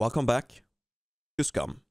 Welcome back to Scum.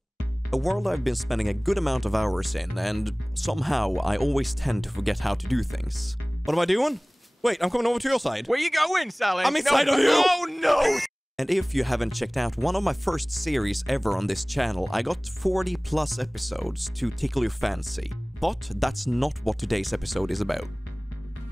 A world I've been spending a good amount of hours in, and somehow I always tend to forget how to do things. What am I doing? Wait, I'm coming over to your side. Where you going, Sally? I'm inside no, of you. Oh no! And if you haven't checked out one of my first series ever on this channel, I got 40 plus episodes to tickle your fancy. But that's not what today's episode is about.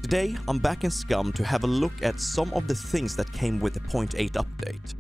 Today, I'm back in Scum to have a look at some of the things that came with the Point 0.8 update.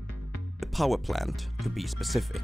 The power plant, to be specific.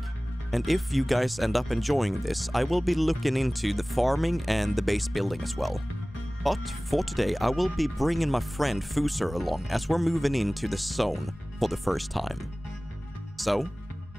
And if you guys end up enjoying this, I will be looking into the farming and the base building as well. But for today, I will be bringing my friend Fooster along as we're moving into the zone for the first time. So,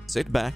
sit back,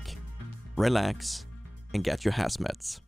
relax, and get your hazmats.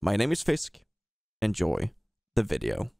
My name is Fisk. Enjoy the video.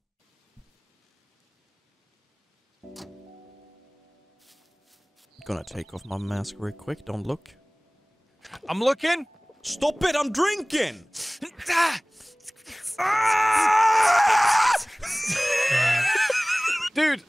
Gonna take off my mask real quick, don't look. I'm looking. Stop it, I'm drinking! Dude,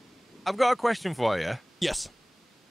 I've got a question for you. Yes.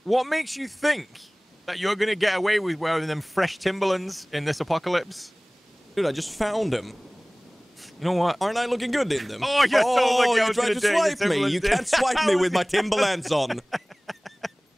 What makes you think that you're gonna get away with wearing them fresh Timberlands in this apocalypse? Dude, I just found them. You know what? Aren't I looking good in them? Oh, you're so oh, lucky I you was tried gonna to swipe me. You can't swipe me with my Timberlands on.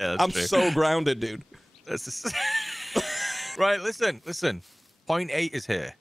Yeah, I'm true. so grounded, dude. Just- right, listen, listen. Point eight is here.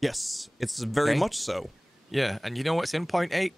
Yes, it's very Okay. much so. Yeah, and you know what's in point eight?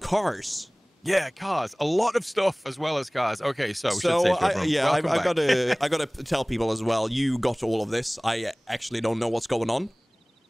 Cars. Yeah, cars. A lot of stuff as well as cars. Okay, so we so should say I, yeah, I've, I've got to I got to tell people as well. You got all of this. I actually don't know what's going on.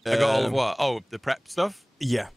I got all Um, of what? Oh, the prep stuff. Yeah,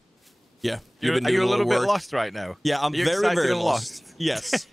yeah. You're, been are you a little of bit lost right now? Yeah, I'm very very and lost. Yes.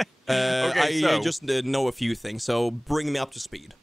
uh, Okay, I, I so- just uh, know a few things, so bring me up to speed.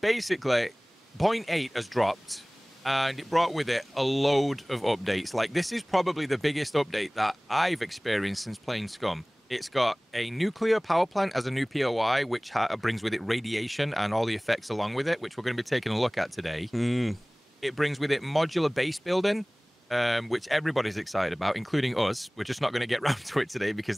Basically, point eight has dropped, and it brought with it a load of updates. Like this is probably the biggest update that I've experienced since playing Scum. It's got a nuclear power plant as a new POI, which ha- brings with it radiation and all the effects along with it, which we're going to be taking a look at today. Mm. It brings with it modular base building, um, which everybody's excited about, including us. We're just not going to get round to it today because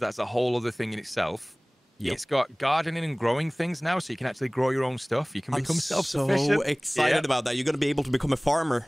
that's a whole other thing in itself. Yep. It's got gardening and growing things now, so you can actually grow your own stuff. You can become I'm self-sufficient. so excited Yeah. about that. You're gonna be able to become a farmer.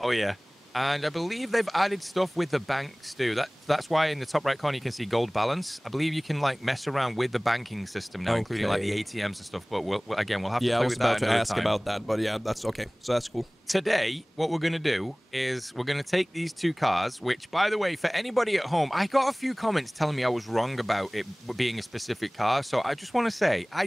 Oh yeah, and I believe they've added stuff with the banks too. That that's why in the top right corner you can see gold balance. I believe you can like mess around with the banking system now, including like the ATMs and stuff. But we'll, again, we'll have to Yeah, I was about to ask time. about that, but yeah, that's okay. So that's cool. today what we're going to do is we're going to take these two cars which by the way for anybody at home i got a few comments telling me i was wrong about it being a specific car so i just want to say i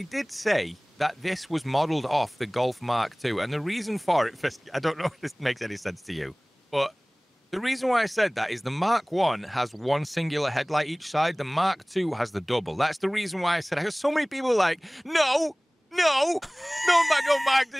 did say that this was modeled off the golf mark ii and the reason for it first i don't know if this makes any sense to you but the reason why I said that is the Mark One has one singular headlight each side. The Mark Two has the double. That's the reason why I said. I have so many people like, no, no, no, Mark, no, Mark, no.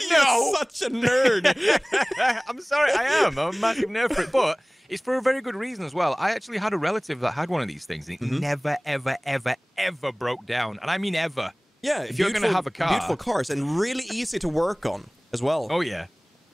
You're such a nerd. I'm sorry, I am. I'm a massive nerd for it, but it's for a very good reason as well. I actually had a relative that had one of these things, and it Mm-hmm. never, ever, ever, ever broke down, and I mean ever. yeah, If you're gonna have a car- beautiful cars and really easy to work on as well. Oh yeah.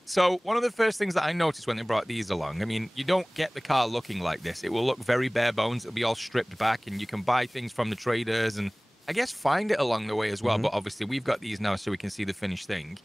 So one of the first things that I noticed when they brought these along, I mean, you don't get the car looking like this. It will look very bare bones. It'll be all stripped back, and you can buy things from the traders, and I guess find it along the way as well. Mm-hmm. But obviously, we've got these now, so we can see the finished thing.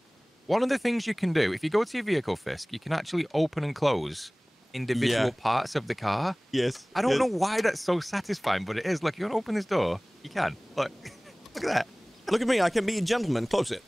One of the things you can do, if you go to your vehicle, Fisk, you can actually open and close individual Yeah. parts of the car. Yes. I don't yes. know why that's so satisfying, but it is. Look, you want to open this door? You can. Look, look at that. Look at me. I can be a gentleman. Close it.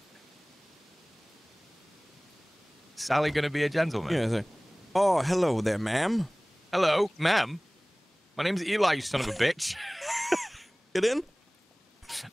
Sally gonna be a gentleman. Yeah. so- Oh, hello there, ma'am. Hello, ma'am. My name's Eli, you son of a bitch. Get in.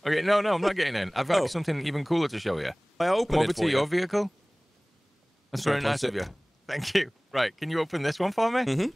okay, no, no, I'm not getting in. I've got Oh. something even cooler to show you. I open Come over it for to you. your vehicle. That's very nice of you. Thank you. Right, can you open this one for me? Mm -hmm.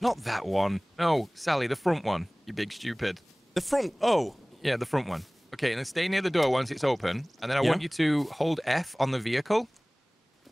Not that one. No, Sally, the front one. You big stupid. The front. Oh. Yeah, the front one. Okay, and then stay near the door once it's open, and then I Yeah. want you to hold F on the vehicle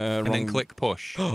Uh, and then click push.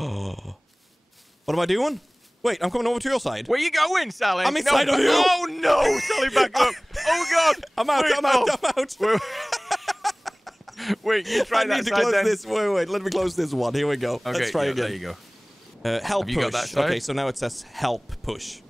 What am I doing? Wait, I'm coming over to your side. Where you going, Sally? I'm inside no. of you. Oh no, Sally, back up. Oh God. I'm out. Wait, I'm out. oh. I'm out. Wait, Wait, you try I that need to close then. this. Wait, wait. Let me close this one. Here we go. Okay, Let's try yeah, again. There you go. Uh, help Have you got push. okay, so now it says help push.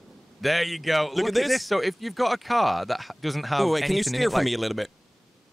There you go. Look, at this. So if you've got a car that doesn't have Oh, wait, can you steer it, for like- me a little bit?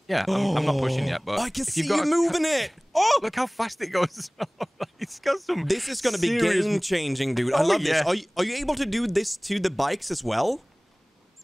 Yeah, I'm, I'm not pushing yet, but I can if see you a- moving it. Oh, Look how fast it goes. it's got some. this is gonna be serious- game changing, dude. I Oh, love yeah. this. Are you, are you able to do this to the bikes as well?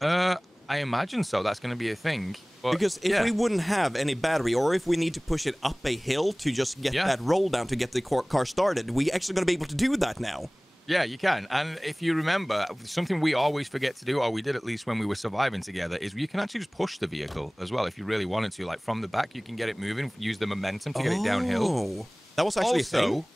Uh, I imagine so. That's going to be a thing. But, Because if yeah. we wouldn't have any battery, or if we need to push it up a hill to just get Yeah. that roll down to get the car, car started, we actually gonna be able to do that now. Yeah, you can. And if you remember, something we always forget to do, or we did at least when we were surviving together, is you can actually just push the vehicle as well if you really wanted to. Like from the back, you can get it moving, use the momentum to get it downhill. Oh, that was actually a thing. also,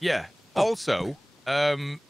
yeah. Also, um,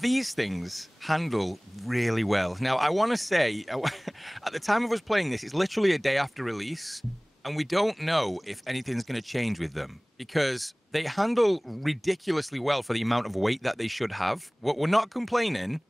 these things handle really well. Now, I want to say, at the time of us playing this, it's literally a day after release, and we don't know if anything's going to change with them because they handle ridiculously well for the amount of weight that they should have. We're we're not complaining.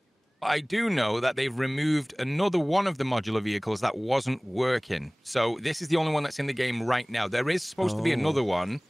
But I do know that they've removed another one of the modular vehicles that wasn't working. So this is the only one that's in the game right now. There is supposed to be Oh. another one,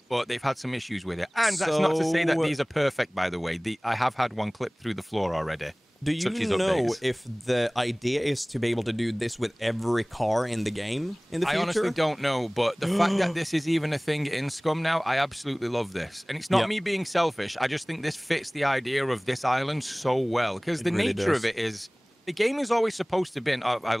but they've had some issues with it. And that's not to say that these are perfect, by the way. The, I have had one clip through the floor already. Do you as know if the idea is to be able to do this with every car in the game in the future? I honestly don't know, but the fact that this is even a thing in Scum now, I absolutely love this. And it's not Yep. me being selfish. I just think this fits the idea of this island so well because the really nature does. of it is the game is always supposed to have been, or at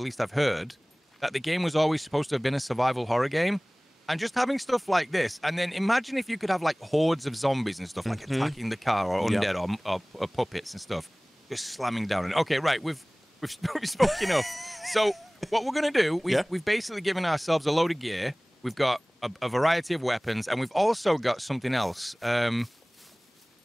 least I've heard, that the game was always supposed to have been a survival horror game. And just having stuff like this, and then imagine if you could have like hordes of zombies and stuff, like mm-hmm. attacking the car or undead or, or, or puppets and stuff, just slamming down. And okay, right, we've we've, we've spoken enough. So what we're gonna do, we, Yeah. we've basically given ourselves a load of gear. We've got a, a variety of weapons, and we've also got something else. Um,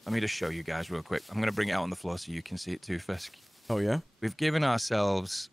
let me just show you guys real quick. I'm gonna bring it out on the floor so you can see it too, Fisk. Oh yeah, We've given ourselves.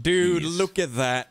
dude, These. look at that.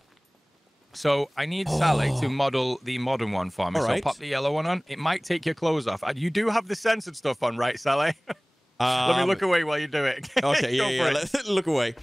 So I need Sally to model the modern one for me. All so right. pop the yellow one on. It might take your clothes off. You do have the censored stuff on, right, Sally? Let me Um, look away while you do it. Okay, yeah, yeah. Let's look away.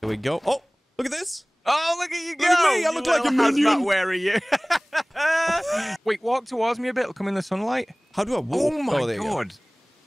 Here we go. Oh, look at this. Oh, look at you go! Look at me, I you look like a minion. hazmat are you. Wait, walk towards me a bit. It'll come in the sunlight. How do I walk? Oh my there you go. god!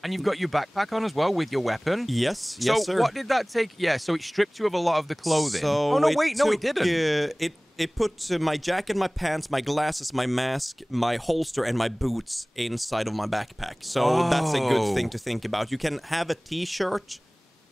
And you've got your backpack on as well with your weapon. Yes, so yes, sir. So what did that take? Yeah, so it stripped you of a lot of the clothing. So oh no, wait, no, it didn't. Uh, it it put uh, my jacket, my pants, my glasses, my mask, my holster, and my boots inside of my backpack. So that's a good thing Oh. to think about. You can have a t-shirt,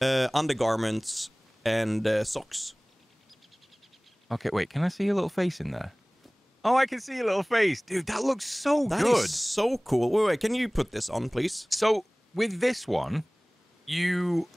uh, undergarments, and uh, socks. Okay, wait. Can I see your little face in there? Oh, I can see your little face, dude. That looks so That is good. so cool. Wait, wait. Can you put this on, please? So with this one, you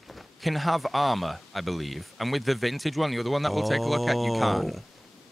can have armor, I believe, and with the vintage one, the other one that we'll take a look at, you can't.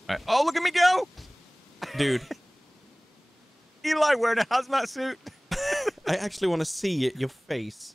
Oh. Right. Oh, look at me go! Dude, Eli wearing a hazmat suit. I actually want to see your face.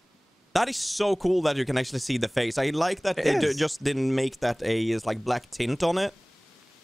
That is so cool that you can actually see the face. I like that It they just didn't make that a is like black tint on it.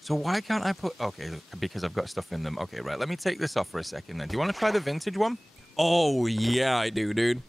So why can't I put? Okay, look, because I've got stuff in them. Okay, right. Let me take this off for a second. Then, do you want to try the vintage one? Oh yeah, I do, dude.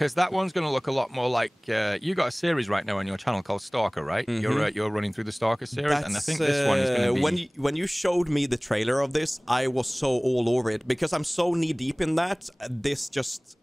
Because that one's going to look a lot more like uh, you got a series right now on your channel called Stalker, right? You're uh, you're running through the Stalker series, and I think this one is going uh, to be. when you, when you showed me the trailer of this, I was so all over it because I'm so knee deep in that. uh, This just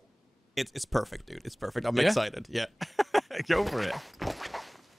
it, it's perfect, dude. It's perfect. I'm Yeah? excited. Yeah. Go for it.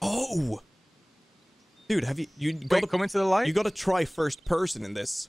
Oh, dude, have you you Wait, got come into the light. you got to try first person in this?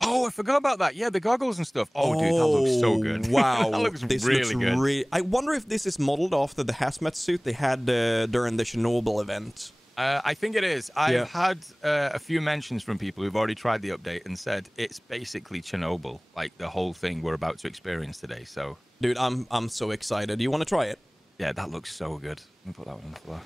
Oh, I forgot about that. Yeah, the goggles and stuff. Oh, dude, that looks so good. Wow, that looks this really looks good. rea- I wonder if this is modeled after the hazmat suit they had uh, during the Chernobyl event. uh, I think it is. I've Yeah. had uh, a few mentions from people who've already tried the update and said it's basically Chernobyl, like the whole thing we're about to experience today. So, Dude, I'm I'm so excited. Do you want to try it? Yeah, that looks so good. Let me put that one on the floor.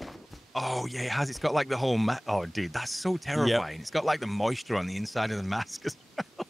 Oh, yeah, it has. It's got like the whole ma- Oh, dude, that's so terrifying. It's got like the moisture on the inside of the mask as well.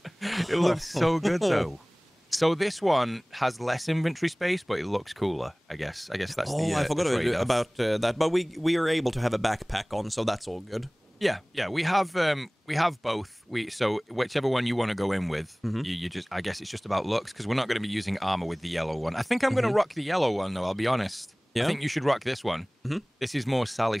it looks so good, though. So this one has less inventory space, but it looks cooler. I guess. I guess that's oh, the. Uh, I forgot about, about uh, that, but we we are able to have a backpack on, so that's all good. Yeah, yeah, we have um we have both. We so whichever one you want to go in with, Mm-hmm. you, you just I guess it's just about looks because we're not going to be using armor with the yellow one. I think I'm going to rock the yellow one though. I'll be honest. Yeah? I think you should rock this one. Mhm. This is more Sally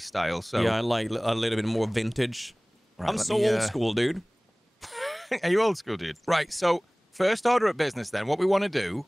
style. So yeah, I like a little bit more vintage. Right, I'm so me, old uh, school, dude. Are you old school, dude? Right. So first order of business then. What we want to do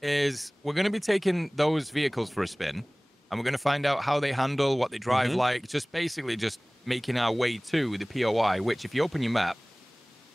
is we're going to be taking those vehicles for a spin, and we're going to find out how they handle, what they drive Mhm. like. Just basically just making our way to the POI, which, if you open your map,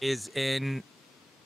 is in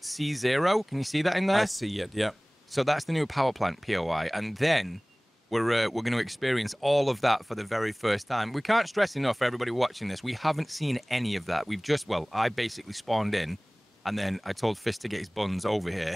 C0. Can you see that in there? I see it. Yeah. So that's the new power plant POI, and then we're uh, we're going to experience all of that for the very first time. We can't stress enough for everybody watching this. We haven't seen any of that. We've just well, I basically spawned in, and then I told Fisk to get his buns over here,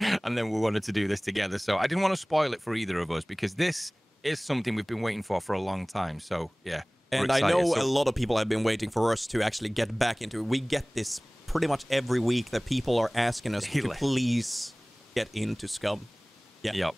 and then we wanted to do this together. So I didn't want to spoil it for either of us because this is something we've been waiting for for a long time. So yeah. And I know So- a lot of people have been waiting for us to actually get back into it. We get this pretty much every week that people are asking us to please get into Scum. Yeah. Yep.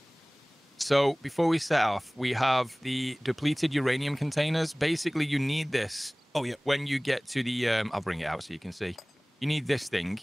So before we set off, we have the depleted uranium containers. Basically, you need this Oh yeah. when you get to the. Um, I'll bring it out so you can see. You need this thing.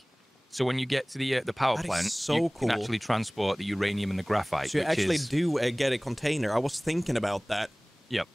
So when you get to the uh, the power That plant, so you cool. can actually transport the uranium and the graphite. So you actually is, do uh, get a container. I was thinking about that. Yep.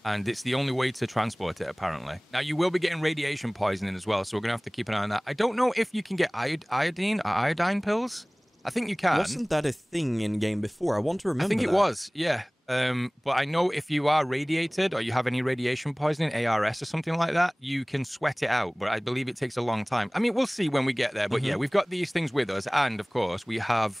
And it's the only way to transport it, apparently. Now, you will be getting radiation poisoning as well, so we're going to have to keep an eye on that. I don't know if you can get iodine or iodine pills. I think you can. Wasn't that a thing in game before? I want to remember. I think it that. was, yeah. Um, but I know if you are radiated or you have any radiation poisoning, ARS or something like that, you can sweat it out. But I believe it takes a long time. I mean, we'll see when we get there. But yeah, Mm-hmm. we've got these things with us. And of course, we have,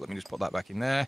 let me just put that back in there.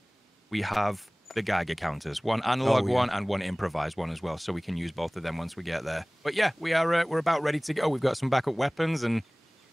We have the Geiger counters, one analog Oh, yeah. one and one improvised one as well. So we can use both of them once we get there. But yeah, we are, uh, we're about ready to go. We've got some backup weapons and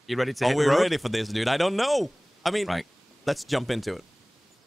you ready to Oh, hit we the road? ready for this, dude? I don't know. I mean, Right. let's jump into it.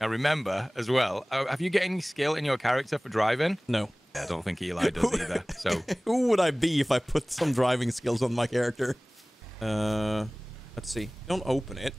Now remember as well, uh, have you got any skill in your character for driving? No. Yeah, I don't think Eli does either. So Who would I be if I put some driving skills on my character? Uh, let's see. Don't open it.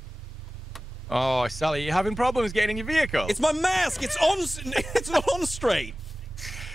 Oh, Sally, you're having problems getting in your vehicle. It's my mask. It's on. It's not on straight.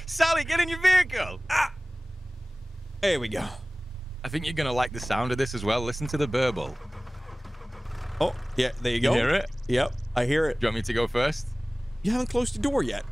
Sally, get in your vehicle. Ah. There we go. I think you're gonna like the sound of this as well. Listen to the burble. Oh, yeah. There you go. You hear it? Yep, I hear it. Do you want me to go first? You haven't closed the door yet.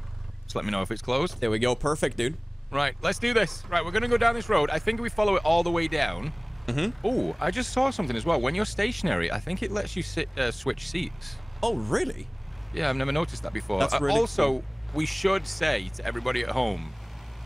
Just let me know if it's closed. There we go. Perfect, dude. Right, let's do this. Right, we're gonna go down this road. I think we follow it all the way down. Mhm. Oh, I just saw something as well. When you're stationary, I think it lets you sit, uh, switch seats. Oh, really? Yeah, I've never noticed that before. That's Uh, also, cool. we should say to everybody at home,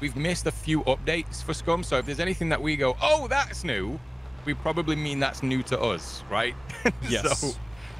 we've missed a few updates for Scum. So if there's anything that we go, oh, that's new, we probably mean that's new to us, right? Yes. so,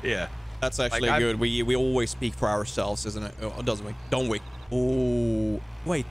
yeah. That's actually I'm- good. We we always speak for ourselves, isn't it? Oh, doesn't we? Don't we? Oh, wait.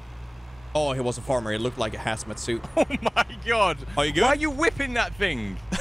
Oh, he was a farmer. He looked like a hazmat suit. Oh my god. Are you good? Why are you whipping that thing?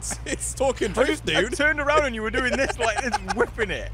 it's talking I drift, just I turned around and you were doing this like this, whipping it.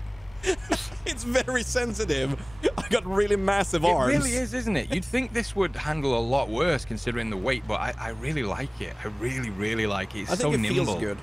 It's very sensitive. I got really massive It arms. It really is, isn't it? You'd think this would handle a lot worse considering the weight, but I, I really like it. I really, really like it. It's I think so it nimble. feels good.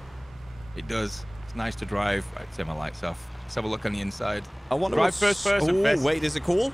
It does. It's nice to drive. Right, turn my lights off. Let's have a look on the inside. I wonder Drive first person, Oh, wait, is it cool?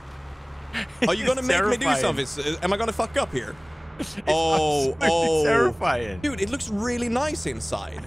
Are you gonna It's make me do something? Am I gonna fuck up here? oh, Absolutely oh, terrifying. dude, it looks really nice inside.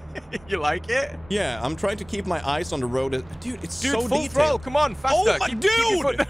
you like it? Yeah, I'm trying to keep my eyes on the road. Dude, it's Dude, so full detailed. throttle. Come on, faster. Oh my Keep- keep dude! foot-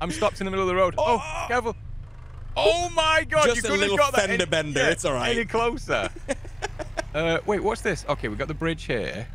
I'm stopped in the middle of the road. Oh, Oh. careful. Oh my god, Just you a little have got that fender any- bender, yeah, it's all right. Any closer. uh, wait, what's this? Okay, we got the bridge here.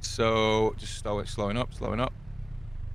So just slow it, slowing up, slowing up.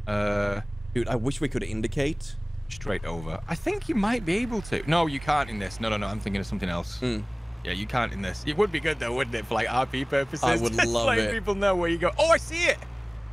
Uh, Dude, I wish we could indicate. straight over. I think you might be able to. No, you can't in this. No, no, no. I'm thinking of something else. Hmm. Yeah, you can't in this. It would be good though, wouldn't it, for like RP purposes? I would love it. people know where you go. Oh, I see it.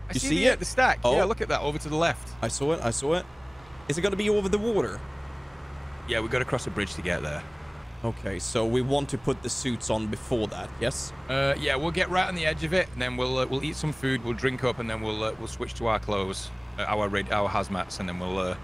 I You see, see the, it? the stack. Oh. Yeah, look at that over to the left. I saw it. I saw it. Is it gonna be over the water? Yeah, we got to cross a bridge to get there. Okay, so we want to put the suits on before that. Yes. Uh, yeah, we'll get right on the edge of it, and then we'll uh, we'll eat some food, we'll drink up, and then we'll uh, we'll switch to our clothes, uh, our red, our hazmats, and then we'll uh,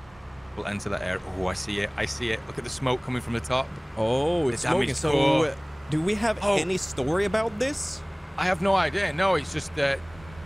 we'll enter that area. Oh, I see it! I see it! Look at the smoke coming from the top. Oh, it's smoking. So, core. uh, do we have Oh. any story about this? I have no idea. No, it's just that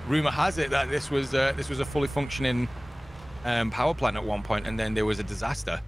rumor has it that this was uh, this was a fully functioning um, power plant at one point, and then there was a disaster.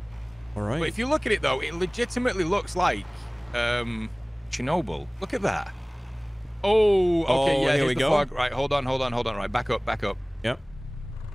All right. But if you look at it though, it legitimately looks like um, Chernobyl. Look at that. Oh, okay, Oh, yeah. here we go. fog. Right, hold on, hold on, hold on. Right, back up, back up. Yep.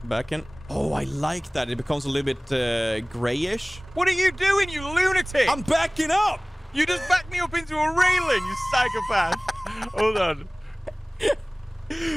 Back in. Oh, I like that. It becomes a little bit uh, grayish. What are you doing, you lunatic? I'm backing up. You just backed me up into a railing, you psychopath. hold on.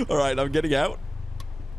All right, I'm getting out.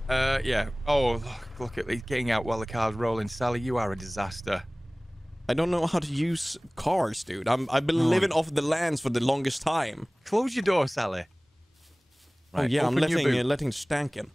Uh, yeah. Oh, look, look at he's getting out while the car's rolling. Sally, you are a disaster. I don't know how to use cars, dude. I'm I've been Oh. living off the lands for the longest time. Close your door, Sally. oh yeah, I'm letting uh, letting stank in.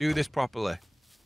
Do this properly.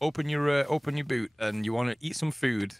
Open your uh, open your boot, and you want to eat some food.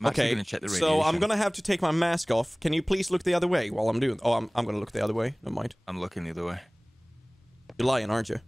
I'm Okay, gonna check the so I'm gonna have to take my mask off. Can you please look the other way while I'm doing? Oh, I'm I'm gonna look the other way. Never mind. I'm looking the other way. You're lying, aren't you?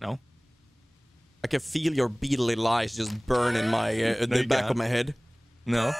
No. I can feel your beetly lies just burn in my uh, No, the back of can't. my head. No.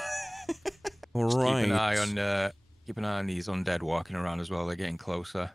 All Keep an eye on uh, keep an eye on these undead walking around as well. They're getting closer.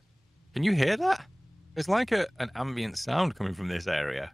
Can you hear that? There's like a, an ambient sound coming from this area.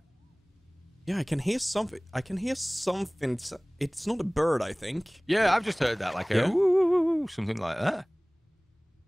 Yeah, I can hear something. I can hear something. It's not a bird, I think. Yeah, I've just heard that, like a Yeah? something like that.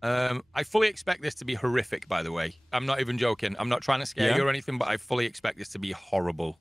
Um, I fully expect this to be horrific. By the way, I'm not even joking. I'm not trying to scare Yeah? you or anything, but I fully expect this to be horrible.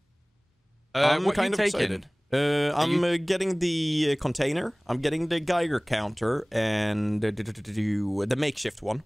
Uh, I'm what kind you of taking? excited. Uh, I'm you- uh, getting the uh, container. I'm getting the Geiger counter and uh, d- d- the makeshift one.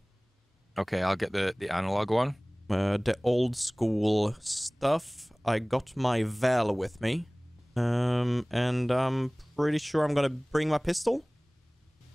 Okay, I'll get the the analog one. Uh, the old school stuff. I got my Val with me. Um, and I'm pretty sure I'm gonna bring my pistol.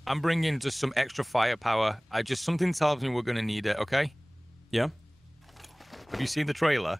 I'm bringing just some extra firepower. I just something tells me we're gonna need it. Okay. Yeah. Have you seen the trailer?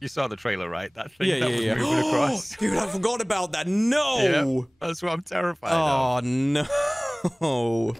You saw the trailer, right? That thing Yeah, that yeah, was yeah. moving across. Dude, I forgot about that. No. Yeah, that's what I'm terrified of. Oh no.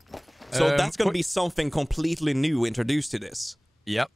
So Um, that's gonna be something completely new introduced to this. Yep.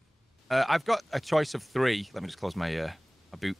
Uh, I've got a choice of three. Let me just close my uh, my boot.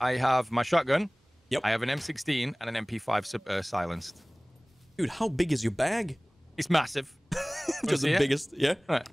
I have my shotgun. Yep. I have an M16 and an MP5 sub- uh, silenced. Dude, how big is your bag? It's massive. Just the biggest. Yeah. Right.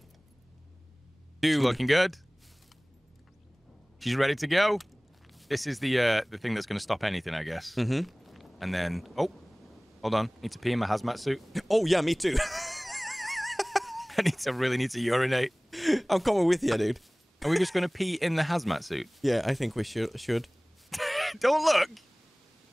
Dude, looking good. She's ready to go. This is the uh, the thing that's going to stop anything, I guess. Mm-hmm. And then, oh, hold on. Need to pee in my hazmat suit. Oh yeah, me too. I need to really need to urinate. I'm coming with you, dude. Are we just going to pee in the hazmat suit? Yeah, I think we should. Should. Don't look.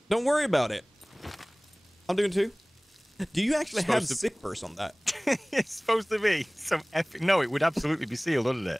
Don't worry about it. I'm doing two. Do you actually have Supposed zippers on that? it's supposed to be some epic. No, it would absolutely be sealed, wouldn't it?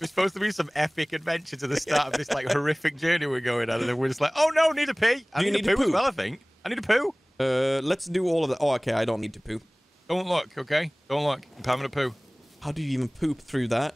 It's supposed to be some epic adventure to the start of this like horrific journey we're going on, and then we're just like, oh no, need a pee. I Do you need, need a to poo, as well. I think I need a poo. Uh, let's do all of that. Oh, okay. I don't need to poo. Don't look, okay? Don't look. I'm having a poo. How do you even poop through that?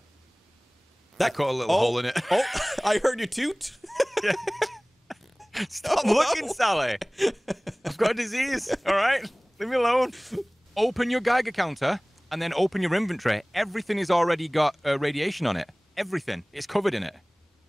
I caught a little oh, hole in it. oh, I heard you toot. Stop Oh, looking, no. Sally. I've got a disease. All right, leave me alone. Open your Geiger counter and then open your inventory. Everything has already got uh, radiation on it. Everything. It's covered in it.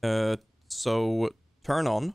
Uh, so turn on.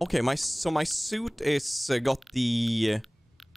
Okay, my so my suit is uh, got the.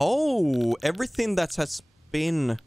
oh, everything that has been.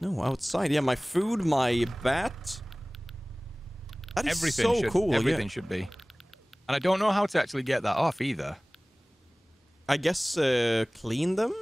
No, outside. Yeah, my food, my bat. That is Everything so should. cool. Everything yeah. should be. And I don't know how to actually get that off either. I guess uh, clean them.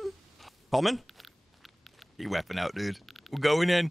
Common. Your weapon out, dude. We're going in.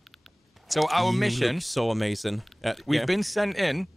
So our You mission, so amazing. Uh, we've yeah. been sent in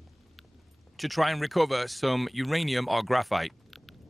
to try and recover some uranium or graphite,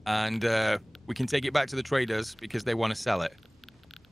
and uh, we can take it back to the traders because they want to sell it.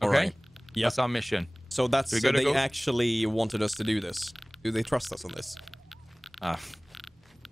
Okay, right. Yep. that's our mission. So that's uh, they go- actually wanted us to do this. Do they trust us on this? Ah, I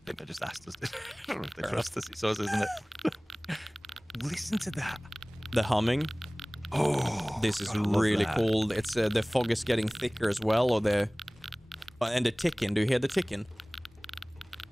think they just asked us. I don't know if they Fair trust us. It's us, isn't it? Listen to that. The humming. Oh, This is God, really cool. It's uh, the fog is getting thicker as well, or the uh, and the ticking. Do you hear the ticking?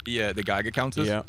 Yeah, the Geiger counters. Yeah.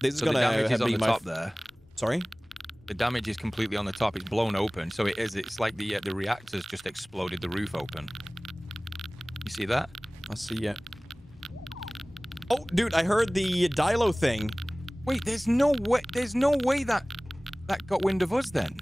This is So the gonna have is on be the my top there. Sorry. The damage is completely on the top. It's blown open, so it is. It's like the uh, the reactors just exploded the roof open. You see that? I see it. Oh, dude! I heard the Dilo thing. Wait, there's no way. There's no way that that got wind of us. Then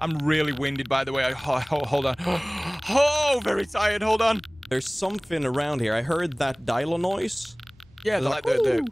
I'm really winded, by the way. I, ho- hold on. Oh, very tired. Hold on. There's something around here. I heard that Dilo noise. Yeah, Like, like the, the.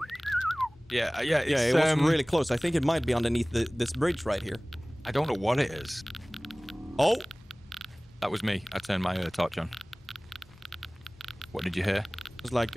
Yeah, uh, yeah. It's, Yeah, it was um, really close. I think it might be underneath the, this bridge right here. I don't know what it is. Oh, That was me. I turned my uh, torch on. What did you hear? it was like.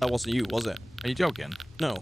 That wasn't you, was it? Are you joking? No.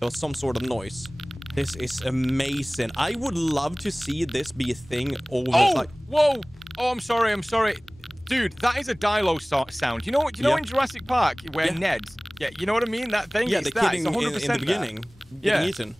There was some sort of noise. This is amazing. I would love to see this be a thing over Oh, whoa! Oh, I'm sorry. I'm sorry, dude. That is a Dilo so- sound. You know what? You know Yeah. in Jurassic Park where Yeah. Ned? Yeah, you know what I mean. That thing. Yeah, the that. kid It's in, in, 100% in the beginning. Yeah. eaten.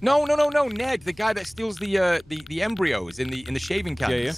No, no, no, no. Ned, the guy that steals the uh, the the embryos in the in the shaving cans. Yeah, yeah.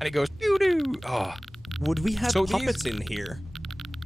And it goes doo doo. Oh, Would we have So these- in here?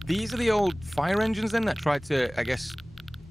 these are the old fire engines then that tried to, I guess,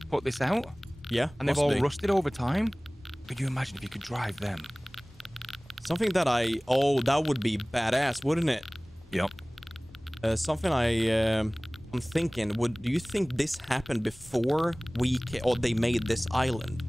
put this out, Yeah, and they've all be. rusted over time. Could you imagine if you could drive them? Something that I oh that would be badass, wouldn't it? Yep. Uh, something I um, I'm thinking. Would do you think this happened before we or they made this island?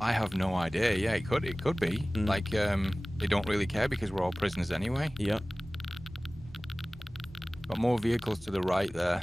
I have no idea. Yeah, it could. It could be. Mm. Like, um, they don't really care because we're all prisoners anyway. Yep. Got more vehicles to the right there.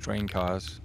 Train cars.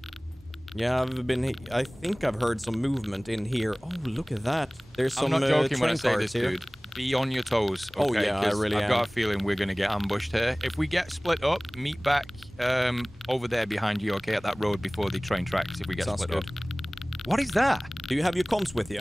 Yeah, I've been. I think I've heard some movement in here. Oh, look at that. There's some I'm not uh, joking when I train say cars this, here. dude. Be on your toes. Oh, okay? yeah, I 'Cause really I've got a feeling we're gonna get ambushed here. If we get split up, meet back um, over there behind you, okay, at that road before the train tracks. If we get Sounds split good. up. What is that? Do you have your comms with you?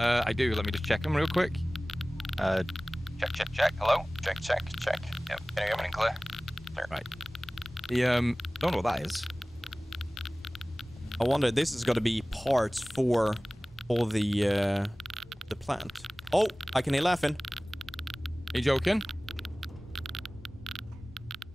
Uh, I do. Let me just check them real quick. Uh, check, check, check. Hello. Check, check, check. Yep. Can you hear me in clear? Clear. Right. The um, don't know what that is. I wonder. This is gonna be parts for all the uh, the plant. Oh, I can hear laughing. Are you joking?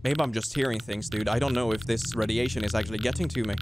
Maybe I'm just hearing things, dude. I don't know if this radiation is actually getting to me.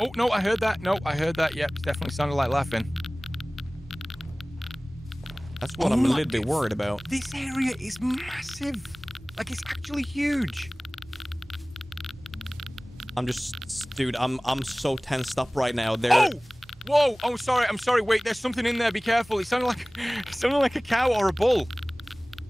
Oh no, I heard that. No, I heard that. Yep, definitely sounded like laughing. That's what Oh I'm a little bit worried about. This area is massive. Like it's actually huge. I'm just, dude. I'm I'm so tensed up right now. There. Oh! Whoa! Oh, sorry. I'm sorry. Wait, there's something in there. Be careful. It sounded like it sounded like a cow or a bull.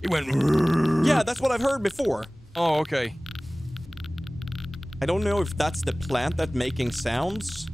It went. Yeah, that's what I've heard before. Oh, okay. I don't know if that's the plant that making sounds.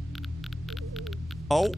Oh.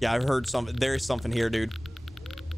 Yeah, I've heard some. There is something here, dude.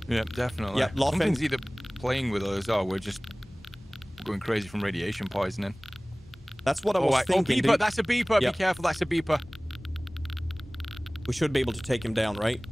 Yeah, definitely. Yeah, laughing. Something's either playing with us or we're just going crazy from radiation poisoning. That's what I Oh, was right. oh thinking. beeper! That's a beeper. Yeah. Be careful. That's a beeper. We should be able to take him down, right?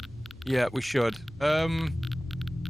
Yeah, we should. Um.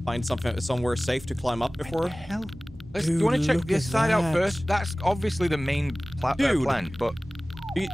Find something somewhere safe to climb up What before. the hell? Let's, do you want to check this at side out first? That's obviously the main pla- uh, Dude. but Do you,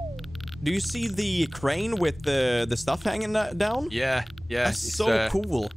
do you see the crane with the the stuff hanging down? yeah, yeah. That's so uh, cool.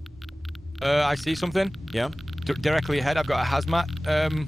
Uh, I see something. Yeah. D- directly ahead, I've got a hazmat um,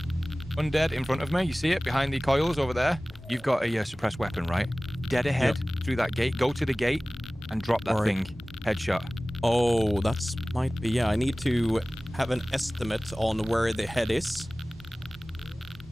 undead in front of me. You see it behind the coils over there? You've got a uh, suppressed weapon, right? Dead ahead through that gate. Go to the gate and drop that Alright. thing. Headshot. Oh, that's might be. Yeah, I need to have an estimate on where the head is.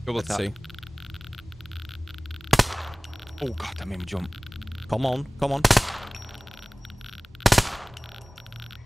Double Let's tap. see. Oh god, that made me jump. Come on, come on.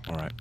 All right.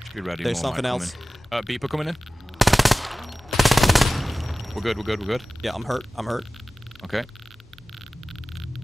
Just be ready. There's something else. Uh, beeper coming in. We're good. We're good. We're good. Yeah, I'm hurt. I'm hurt. Okay.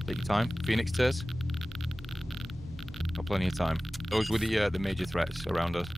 Take your time. Phoenix tears. Got plenty of time. Those were the uh, the major threats around us.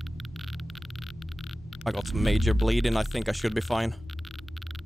I got some major bleeding. I think I should be fine.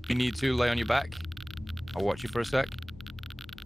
You need to lay on your back. I'll watch you for a sec.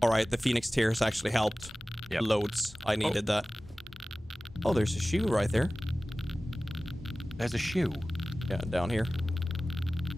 All right, the Phoenix tears actually helped. Yep. Loads. I needed that. Oh, there's a shoe right there. There's a shoe. Yeah, down here.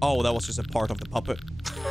Oh, that was just a part of the puppet.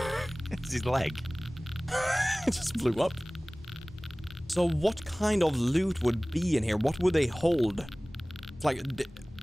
it's his leg. it just blew up. So what kind of loot would be in here? What would they hold? Like,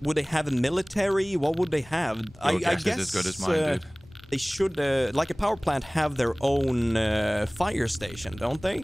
would they have a military? What would they have? I, Your I guess is guess as good as mine, uh, dude. they should, uh, like a power plant, have their own uh, fire station, don't they?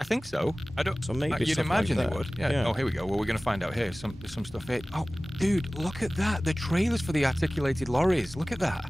I think so. I don't. So maybe you'd something like imagine they would. Yeah. Yeah. Oh, here we go. Well, we're gonna find out here. Some some stuff here. Oh, dude, look at that. The trailers for the articulated lorries. Look at that.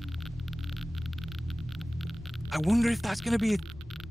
I wonder if that's gonna be. A...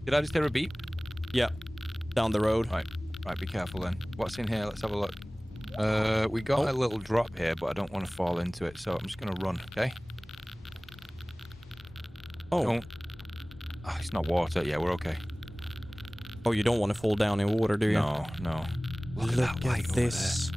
Did I just hear a beep? Yeah, down the road. Right. Right. Be careful then. What's in here? Let's have a look. Uh, we got Oh. a little drop here, but I don't want to fall into it, so I'm just gonna run. Okay. Oh, Don't. Oh, it's not water. Yeah, we're okay. Oh, you don't want to fall down in water, do you? No, no. Look, at that light this.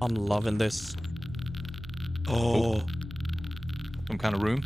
I'm loving this. Oh, there. Some kind of room.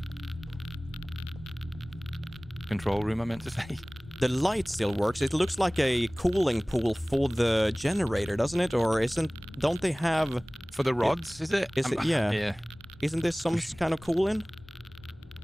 Control room, I meant to say. the light still works. It looks like a cooling pool for the generator, doesn't it? Or isn't? Don't they have? For the rods, is it? is Um, it- yeah. Yeah. Isn't this some kind of cooling?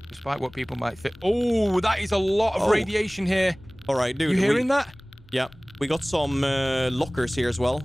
despite what people might think. Oh, that is a lot of Oh. radiation here. All right, dude. you we- hearing that? Yeah, we got some uh, lockers here as well.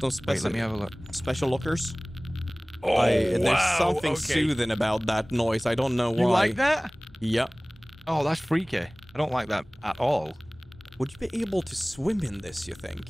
Some Wait, special let me have a look. special lockers. Oh, I, there's wow, something okay. soothing about that noise. I don't know why. You like that? Yeah. Oh, that's freaky. I don't like that at all. Would you be able to swim in this? You think?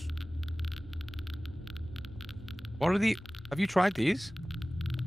What are the? Have you tried these?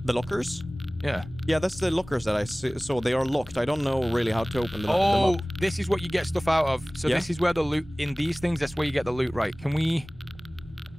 The lockers? Yeah. Yeah, that's the lockers that I saw. They are locked. I don't know really how to open them, Oh, up. this is what you get stuff out of. So Yeah. this is where the loot in these things. That's where you get the loot, right? Can we?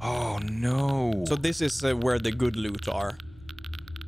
Oh no. So this is uh, where the good loot are.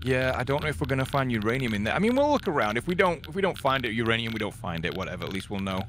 yeah, I don't know if we're gonna find uranium in there. I mean, we'll look around. If we don't, if we don't find it, uranium, we don't find it. Whatever. At least we'll know.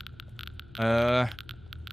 Uh,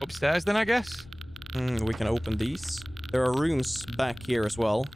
upstairs then, I guess. Hmm, we can open these. There are rooms back here as well.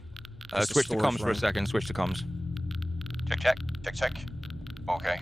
Uh, the switch to comms for a second. Switch the comms. Check, check, check, check. Okay.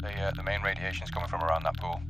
The, uh, the main radiation's coming from around that pool.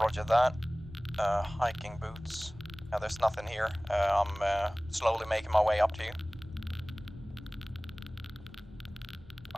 Roger that. Uh, hiking boots. Yeah, there's nothing here. Uh, I'm uh, slowly making my way up to you.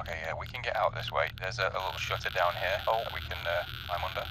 Okay, yeah, we can get out this way. There's a, a little shutter down here oh. we can uh, climb under.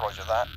Roger that.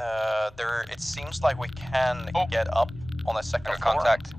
Uh, there. It seems like we can Oh. get up on the second floor. contact.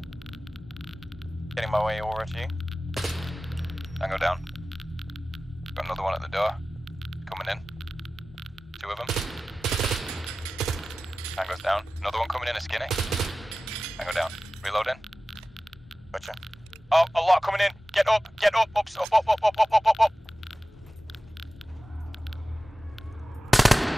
Getting my way over to you. Tango down. Got another one at the door. Coming in. Two of them. Tango's down. Another one coming in, a skinny. Tango down. Reloading. Gotcha. Oh, a lot coming in. Get up, get up, up, up, up, up, up, up, up, up, up.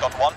Got one.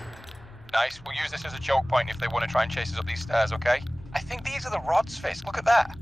Nice. We'll use this as a choke point if they want to try and chase us up these stairs, okay? I think these are the rods, Fisk. Look at that.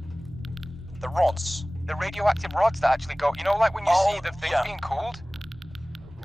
The rods. The radioactive rods that actually go. You know, like when you Oh, see the thing yeah. being cooled?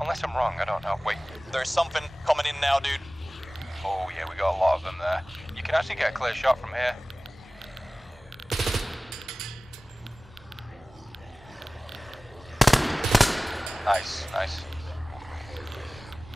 Unless I'm wrong, I don't know. Wait. There's something coming in now, dude. Oh, yeah, we got a lot of them there. You can actually get a clear shot from here. Nice, nice.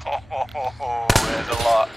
Oh, there's a lot.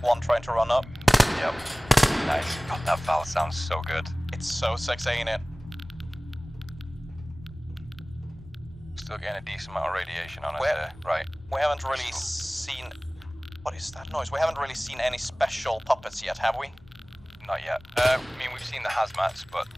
One trying to run up. Yep. Nice. God, that valve sounds so good. It's so sexy, ain't it? Still getting a decent amount of radiation on us there. Right. We haven't really seen. What is that noise? We haven't really seen any special puppets yet, have we? Not yet. Uh, I mean, we've seen the hazmats, but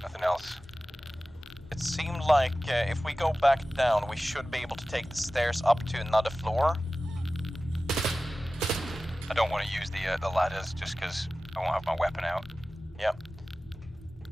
nothing else. It seemed like uh, if we go back down, we should be able to take the stairs up to another floor. I don't want to use the uh, the ladders just because I won't have my weapon out. Yeah.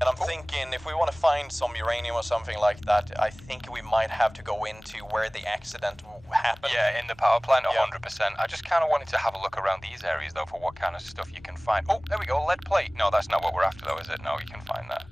And I'm thinking if we want to find some uranium or something like that, I think we might have to go into where the accident happened. Yeah, in the power plant, Yeah. 100%. I just kind of wanted to have a look around these areas, though, for what kind of stuff you can find. Oh, there we go, lead plate. No, that's not what we're after, though, is it? No, you can find that.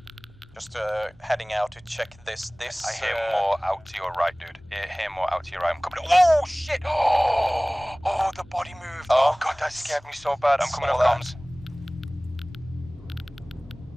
Just uh, heading out to check this. This. I hear uh, more out to your right, dude. I hear more out to your right. I'm coming. Oh, shit! Oh, oh the body moved. Oh, Oh, God, that scared me so bad. I'm coming saw up that. comms.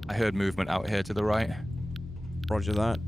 I heard movement out here to the right. Roger that.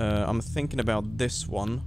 Uh, I'm thinking about this one.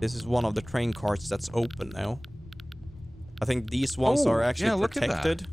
This is one of the train carts that's open now. I think these ones Oh, are actually yeah, look at that. protected.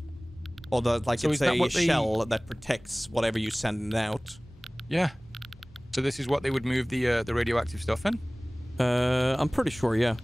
Or the, like So it's a what they- shell that protects whatever you send out. Yeah. So this is what they would move the uh, the radioactive stuff in. Uh, I'm pretty sure, yeah.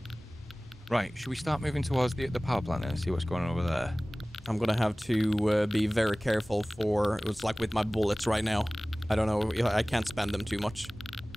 Right. Should we start moving towards the the power plant and see what's going on over there? I'm gonna have to uh, be very careful for it was like with my bullets right now. I don't know. I can't spend them too much.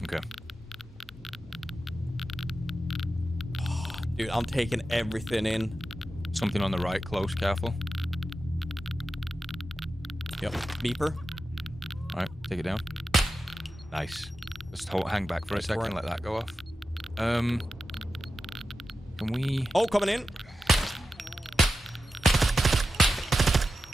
Okay. Dude, I'm taking everything in. Something on the right, close, careful. Yep. Beeper. All right, take it down. Nice. Just hold, hang back for a second, let that go off. Um, can we? Oh, coming in.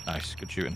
Nice, good shooting.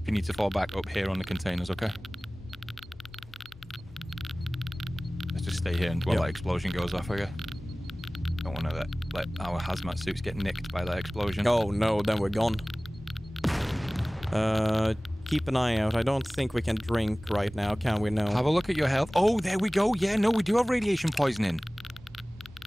If you need to fall back up here on the containers, okay? Let's just stay here until Yep. that explosion goes off, okay? Don't want to let, let our hazmat suits get nicked by that explosion. Oh no, then we're gone. Uh, keep an eye out. I don't think we can drink right now, can we? No. Have a look at your health. Oh, there we go. Yeah, no, we do have radiation poisoning.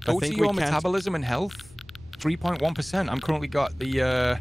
I Go to your can't- metabolism and health. 3.1%. I'm currently got the uh,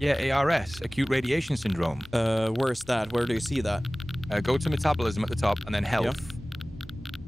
Yeah, ARS, acute radiation syndrome. Uh, where's that? Where do you see that? Uh, go to metabolism at the top and then health.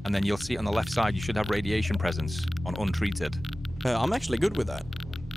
And then you'll see on the left side you should have radiation presence on untreated. Uh, I'm actually good with that.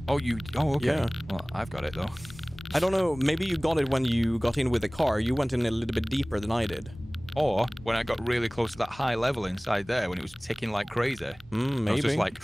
Oh, you. Oh, okay. Yeah. Well, I've got it though. I don't know. Maybe you got it when you got in with the car. You went in a little bit deeper than I did. Or when I got really close to that high level inside there, when it was ticking like crazy. Mm, I was just like,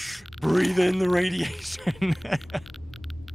breathe in the radiation.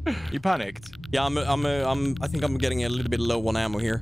you panicked. Yeah, I'm. I'm. Uh, I'm. I think I'm getting a little bit low on ammo here.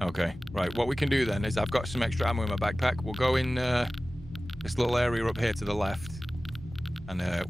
Okay, right. What we can do then is I've got some extra ammo in my backpack. We'll go in uh, this little area up here to the left, and uh,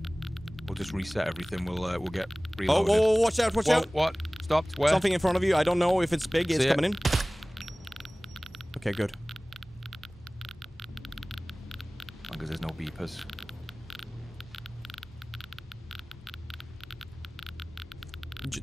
we'll just reset everything. We'll uh, we'll get Oh, reloaded. whoa, watch out! Watch Whoa, out! what? Stopped. Where? Something in front of you. I don't know if it's big. It's See it? coming in. Okay, good. As long as there's no beepers.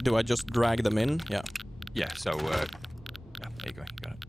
Do I just drag them in? Yeah. Yeah. So, uh, yeah, there you go. You got it.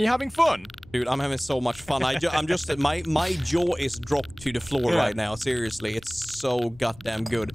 You having fun? Dude, I'm having so much fun. I ju- I'm just my my jaw is dropped to the floor Yeah. right now. Seriously, it's so goddamn good.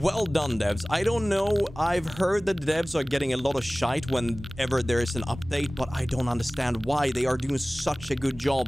Well done, devs. I don't know. I've heard that devs are getting a lot of shite whenever there is an update, but I don't understand why they are doing such a good job.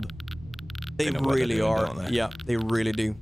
They, They know what they're really are. Yeah, they really do.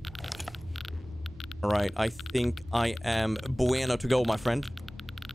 All right, I think I am bueno to go, my friend.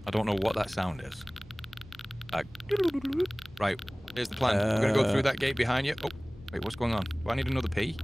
I don't know what that sound is. Right. Here's the plan. We're gonna go Uh, through that gate behind you. Oh, wait. What's going on? Do I need another P?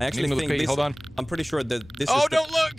I actually another think P, this. hold on. I'm pretty sure that this Oh, don't look!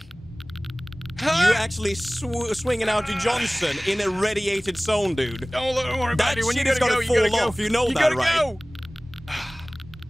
You actually sw- swinging out to Johnson in a radiated zone, dude. Don't look! Don't worry That about it. When you gotta gonna go, you gotta fall go. off, you know you that, gotta right? Go.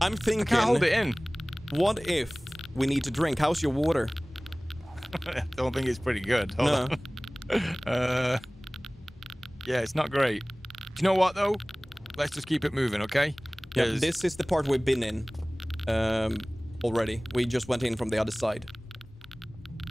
I'm thinking. I can't hold it in. What if we need to drink? How's your water? I don't think it's pretty good. Hold No. on. Uh, yeah, it's not great. Do you know what though? Let's just keep it moving, okay? Yeah, this is the part we've been in um, already. We just went in from the other side.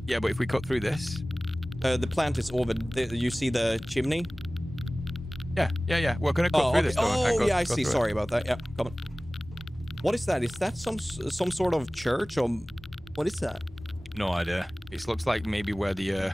yeah, but if we cut through this, Uh, the plant is over. The, you see the chimney? yeah, yeah, yeah, we're gonna cut Oh, through okay. this. Though. oh go- yeah, I see. through it. Sorry about that. Yeah, come on. What is that? Is that some some sort of church or what is that? No idea. It looks like maybe where the uh,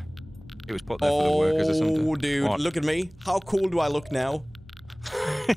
it was put there for the workers or something. Oh, dude, What? look at me. How cool do I look now?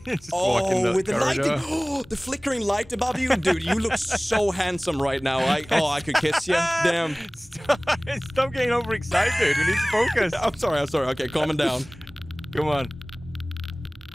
Oh, with the lighting. Oh, the flickering light above you, dude. You look so handsome right now. I oh, I could kiss you. Damn. Stop, stop getting overexcited. We need to focus. I'm sorry. I'm sorry. Okay, calming down. Come on.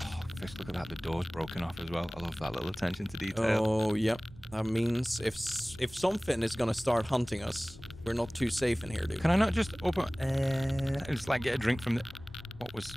Oh, just look at that. The door's broken off as well. I love that little attention to detail. Oh, yep. That means if if something is gonna start hunting us, we're not too safe in here, dude. Can I not just open? Uh, just like get a drink from the. What was?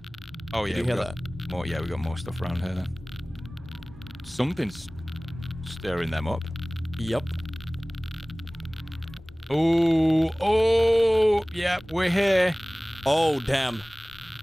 Oh yeah, you hear got more. Yeah, we got more stuff around here then. Something's stirring them up. Yep. Oh, oh, yeah, we're here. Oh, damn.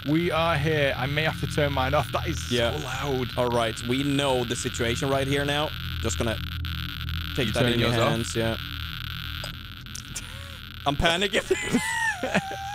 We are here. I may have to turn mine off. That is Yeah. so loud. All right, we know the situation right here now. Just gonna take You that in your yours off? hands. Yeah. I'm panicking.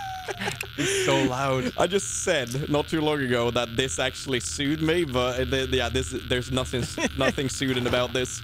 so loud. I just said not too long ago that this actually sued me, but uh, the, yeah, this there's nothing nothing soothing about this.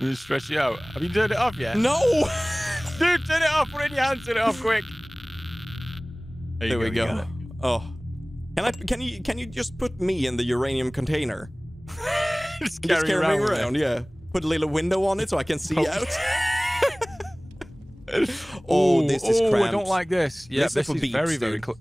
Let me stretch you out. Have you turned it off yet? No. Dude, turn it off. Put it in your hands. Turn it off quick. There, There we go. Oh. Can I? Can you? Can you just put me in the uranium container? Just Just carry carry around. me around. Yeah. Put a little window on it so I can see Oh. out. oh, this is oh, cramped. I don't like this. Yeah, Listen this for is beeps, very, very dude. close.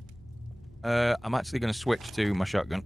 Uh, I'm actually going to switch to my shotgun.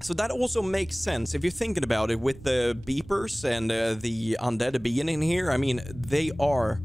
So that also makes sense if you're thinking about it with the beepers and uh, the undead being in here. I mean, they are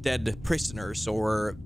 dead prisoners or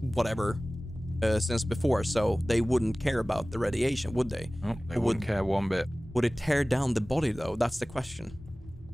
whatever uh, since before, so they wouldn't care about the radiation, would they? Oh, they Or wouldn't would, care one bit. would it tear down the body though? That's the question.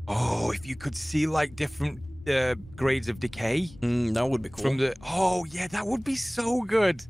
Oh, if you could see like different uh, grades of decay Mm, that would be cool. from the. Oh, yeah, that would be so good.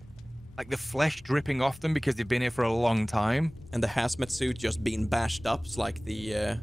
Like the flesh dripping off them because they've been here for a long time. and the hazmat suit just being bashed up, it's like the. Uh,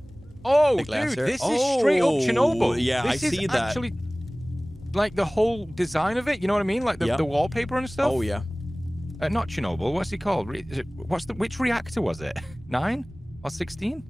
Oh, The dude, this is straight up Oh, Chernobyl. yeah, I this is see that. Actually, like the whole design of it. You know what I mean? Like the, the wallpaper and stuff. oh yeah, Uh, not Chernobyl. What's it called? What's the which reactor was it? Nine or sixteen?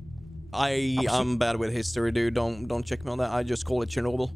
I I'm bad with history, dude. Don't don't check me on that. I just call it Chernobyl.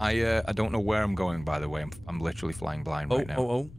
I uh, I don't know where I'm going. By the way, I'm I'm literally flying blind Oh right now. oh oh.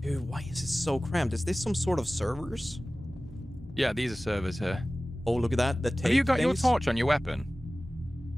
Dude, why is it so cramped? Is this some sort of servers? Yeah, these are servers here. Oh, look at that. The tape Have you got your torch on your weapon?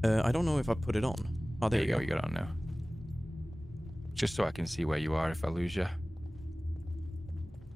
Uh, I don't know if I put it on. Oh, there, There you go. You got it on now. Just so I can see where you are if I lose you.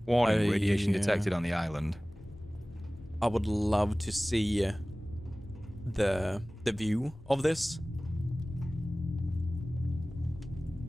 Warning: I, radiation uh, detected on the island. I would love to see the the view of this.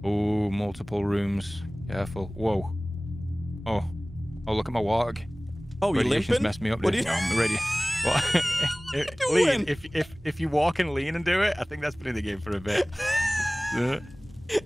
Oh, multiple rooms. Careful. Whoa. Oh. Oh, look at my walk. Oh, you limping? messed me up. What dude. do you- No, I'm ready. You lean. If, if, if you walk and lean and do it, I think that's been in the game for a bit. Uh,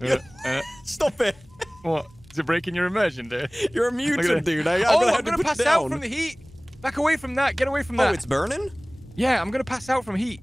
uh, uh, Stop it! what? Is it breaking your immersion, dude? You're a mutant, dude. I, I'm oh, gonna I'm gonna pass down. out from the heat. Back away from that. Get away from that. Oh, it's burning. Yeah, I'm gonna pass out from heat.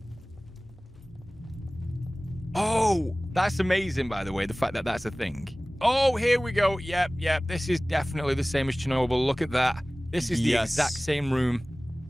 Oh, that's amazing, by the way, the fact that that's a thing. Oh, here we go. Yep, yep. This is definitely the same as Chernobyl. Look at that. This is the exact same room.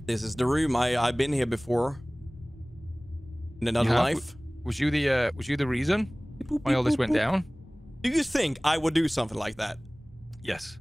This is the room. I I've been here before. In another have? life. Was you the uh, was you the reason why all this went down? Do you think I would do something like that? Yes.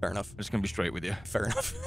Fair enough. I'm just gonna be straight with you. Fair enough.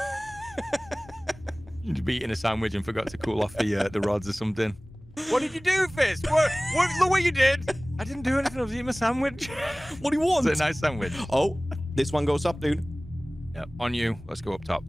You'd be eating a sandwich and forgot to cool off the uh, the rods or something. What did you do, Fisk? What, what? Look what you did. I didn't do anything. I was eating a sandwich. what do you want? Was it a nice sandwich? Oh, this one goes up, dude. Yep, on you. Let's go up top.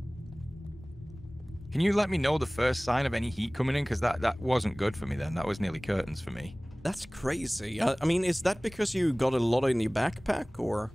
Can you let me know the first sign of any heat coming in? Because that, that wasn't good for me then. That was nearly curtains for me. That's crazy. I, I mean, is that because you got a lot in your backpack, or?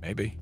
Maybe.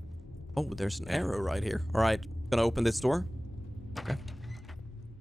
Oh, there's an arrow right here. All right, gonna open this door. Okay.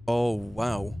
Oh wow.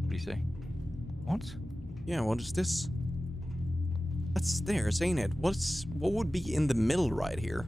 What do you say? What? Yeah, what is this? That's stairs, ain't it? What's what would be in the middle right here?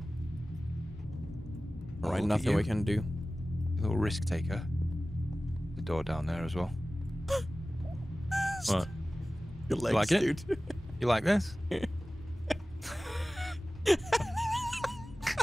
All right, nothing we can do. A little risk taker. The door down there as well. what? Your legs, like it? dude. You like this?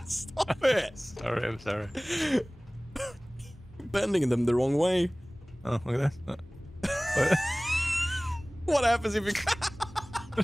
Stop it! Sorry, I'm sorry. Bending them the wrong way. Oh, look at this. Uh, What happens if you?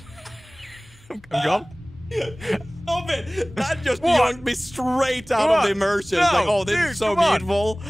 I'm gone. Stop it! That just What? yanked me straight out of the immersion. It's like, oh, this dude, is so beautiful.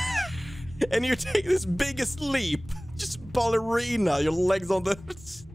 and you take this biggest leap, just ballerina, your legs on the,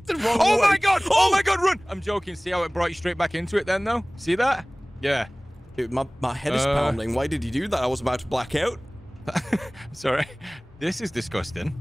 the wrong Oh way. my god! Oh my god, run! I'm joking. See how it brought you straight back into it then, though? See that? Yeah. Dude, my, my head is Uh. pounding. Why did you do that? I was about to black out. Sorry. This is disgusting.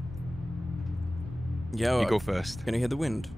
Yeah, You go first. Can you hear the wind?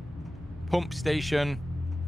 Pump station.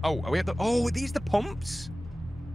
Oh, are we at the... Oh, are these the pumps?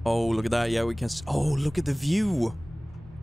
Oh, look at that. Yeah, we can. Oh, look at the view.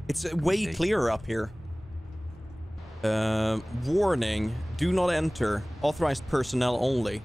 It's uh, way clearer up here. Um, warning: Do not enter. Authorized personnel only.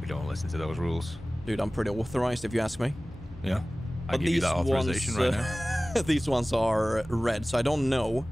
We don't listen to those rules. Dude, I'm pretty authorized if you ask me. Yeah. I give you that authorization ones, right uh, now. these ones are red, so I don't know.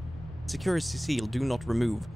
Security seal. Do not remove.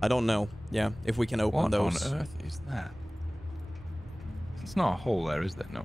I don't know. Yeah, if we can open What on those. earth is that? It's not a hole there, is there? No.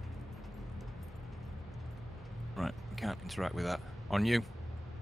Right, we can't interact with that. On you.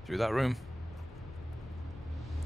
Through that room.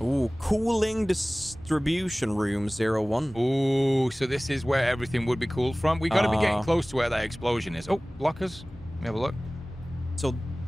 Ooh, cooling distribution room zero one. Ooh, so this is where everything would be cooled from. We got to be getting Uh. close to where that explosion is. Oh, lockers. Let me have a look.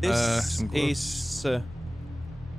Uh, this is uh,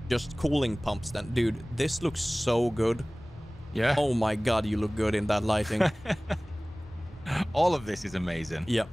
just cooling pumps then. Dude, this looks so good. Yeah. Oh my god, you look good in that lighting. All of this is amazing. yeah.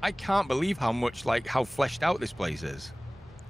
I can't believe how much, like, how fleshed out this place is.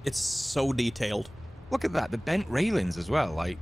It's so detailed. Look at that. The bent railings as well. Like,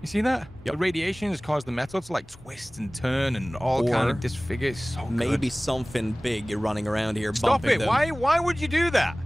you see that? Yep. The radiation has caused the metal to, like, twist and turn and all kind Or of disfigure. It's so good. Maybe something big running around here Stop it. them. Why, why would you do that?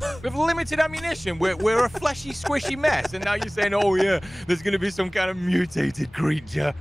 We have limited ammunition. We're, we're a fleshy, squishy mess. And now you're saying, oh, yeah, there's going to be some kind of mutated creature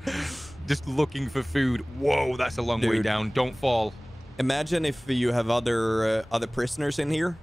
just looking for food. Whoa, that's a long way down. Don't fall. Imagine if you have other uh, other prisoners in here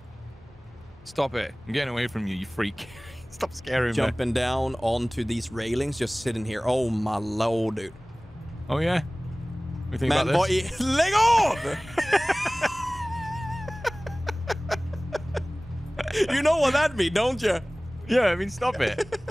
Stop it. I'm getting away from you, you freak. Stop scaring me. jumping down onto these railings, just sitting here. Oh my lord, dude. Oh, yeah? We think Man, about this? boy, leg off! you know what that means, don't you? Yeah, I mean, stop it.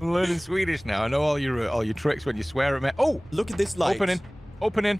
I'm learning Swedish now. I know all your all your tricks when you swear at me. Oh, Look at this light. opening, opening.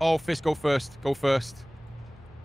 Oh, Fisk, go first. Go first.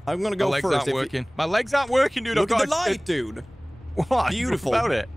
I'm gonna go My legs first. aren't if you- working. My legs aren't working, dude. Look I've at the got a- light, dude. What? Beautiful. About it.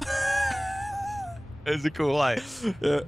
it's a cool light. Uh,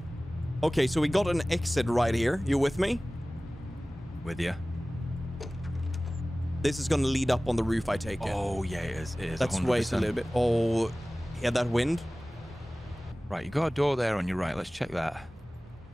okay, so we got an exit right here. You with me? With you. This is gonna lead up on the roof, I take it. Oh yeah, it is. It is. Let's wait a little bit. Oh, hear that wind? Right, you got a door there on your right. Let's check that.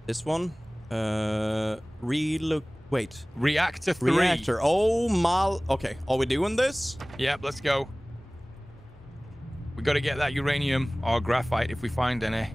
This one. Uh, relook. Wait. Reactor three. Reactor. Oh mal. Okay, are we doing this? Yep, let's go. We got to get that uranium or graphite if we find any.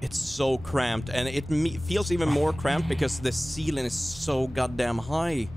It's so cramped, and it me feels even more cramped because the ceiling is so goddamn high.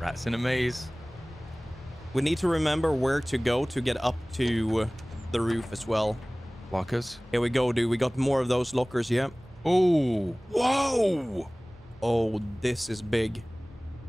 Rats in a maze. We need to remember where to go to get up to the roof as well. Lockers. Here we go, dude. We got more of those lockers, yeah. Oh, whoa! Oh, this is big.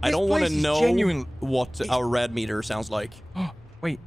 I don't want to know genuine- what our red meter sounds like. Wait.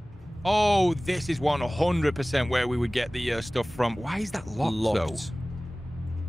Oh, this is 100% where we would get the uh, stuff from. Why is that locked, though? Locked.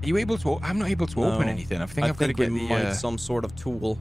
Are you able to? I'm not able to open anything. I think I I've got to get the, might uh, some sort of tool.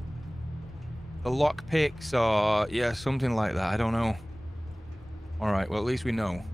The lock picks or yeah, something like that. I don't know. All right. Well, at least we know.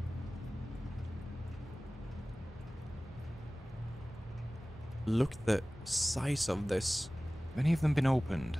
Look at the size of this. Have any of them been opened?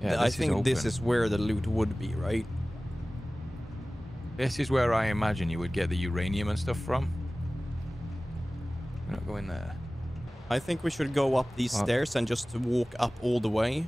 Yeah, I think this is where the loot would be, right? This is where I imagine you would get the uranium and stuff from. We're not going there. I think we should go up these Uh, stairs and just walk up all the way.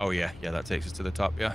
Oh yeah, yeah, that takes us to the top. Yeah.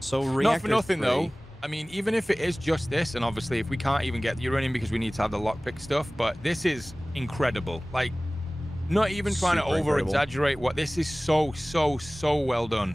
So Not for nothing though. I mean, even if it is just this, and obviously if we can't even get the uranium because we need to have the lockpick stuff, but this is incredible. Like, not even trying to over-exaggerate what this is so, so, so well done.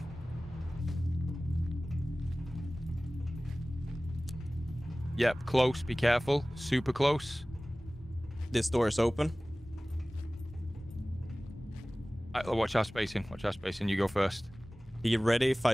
Yep, close, be careful. Super close. This door is open. I, watch our spacing. Watch our spacing. You go first. Are you ready if I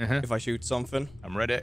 Uh-huh. if I shoot something? I'm ready.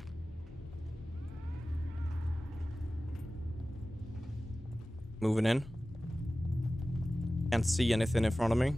Moving in. Can't see anything in front of me.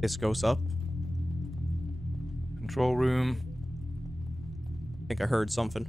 This goes up. Control room. I think I heard something.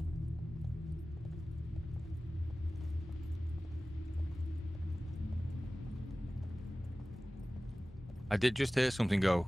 I did just hear something go.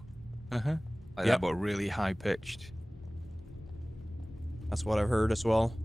Uh-huh. Like Yep. that, but really high pitched. That's what I've heard as well.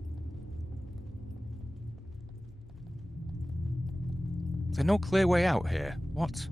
Is there no clear way out here? What?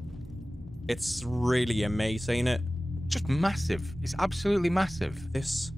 It's really amazing, ain't it? Just massive. It's absolutely massive. This.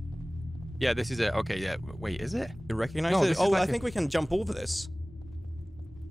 Yeah, this is it. Okay, yeah. Wait, is it? You recognize No, it? this Oh, like I a- think we can jump over this.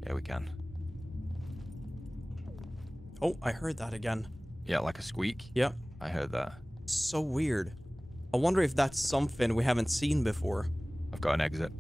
Yeah, we can. Oh, I heard that again. Yeah, like a squeak. Yeah. I heard that. So weird. I wonder if that's something we haven't seen before. I've got an exit.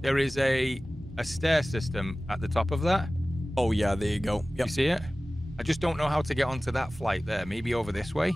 There is a a stair system at the top of that. Oh yeah, there you go. Yep. You see it? I just don't know how to get onto that flight there. Maybe over this way.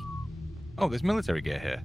Oh, there's military gear here.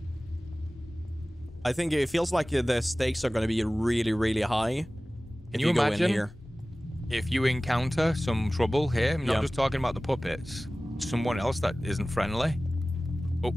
I think it feels like uh, the stakes are going to be really, really high. if you go imagine? If you encounter some trouble here, I'm not Yeah. just talking about the puppets, someone else that isn't friendly. Oh,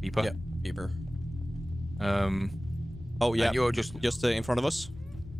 beeper. Yeah, beaver. Um, Oh yeah. you're just just uh, in front of us,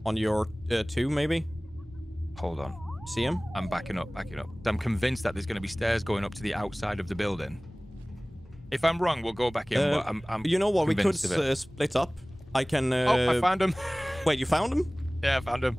on your uh, two maybe. hold on. See him? I'm backing up, backing up. I'm convinced that there's going to be stairs going up to the outside of the building. If I'm wrong, we'll go back in. Uh, I'm, I'm you know what? We could convinced of it. uh, split up. I can. Uh, oh, I found him. Wait, you found him? yeah, I found him.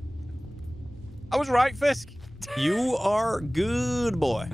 I was right, Fisk. You are good boy.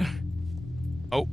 Oh.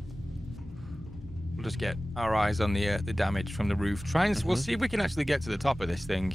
We'll just get our eyes on the uh, the damage from the roof. Try and we'll Mm-hmm. see if we can actually get to the top of this thing.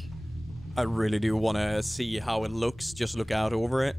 I really do want to see how it looks. Just look out over it.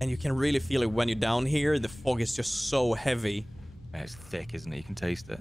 And you can really feel it when you're down here. The fog is just so heavy. It's thick, isn't it? You can taste it.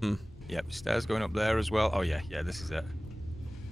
Hmm. Yep, stairs going up there as well. Oh yeah, yeah, this is it.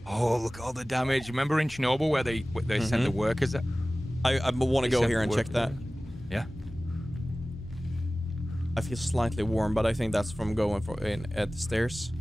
Oh, look all the damage. Remember in Chernobyl where they where they sent the Mm-hmm. workers? I, I want to go here and check that. there. Yeah. I feel slightly warm, but I think that's from going for in at the stairs.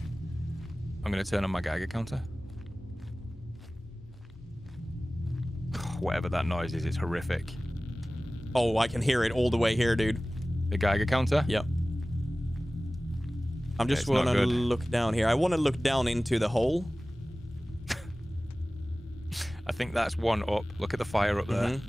I'm gonna turn on my Geiger counter. whatever that noise is. It's horrific. Oh, I can hear it all the way here, dude. The Geiger counter? Yep. I'm just not gonna look down here. I want to look down into the hole. I think that's one up. Look at the fire up there. Mhm.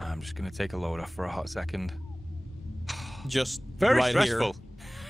I'm just going to take a load off for a hot second. Just Very right stressful.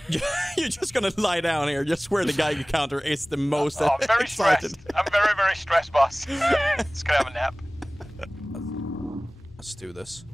here. You're just gonna lie down here, just where the Geiger counter is the most Oh, I'm very excited. stressed. I'm very, very stressed, boss. Just gonna have a nap. Let's do this.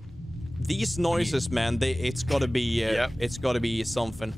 These noises, man, they it's gotta be uh, Yep. it's gotta be something.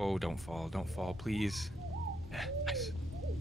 Oh, don't fall. Don't fall, please. Nice.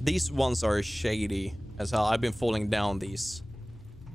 These ones are shady as hell. I've been falling down these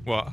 What?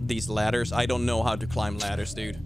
these ladders. I don't know how to climb ladders, dude.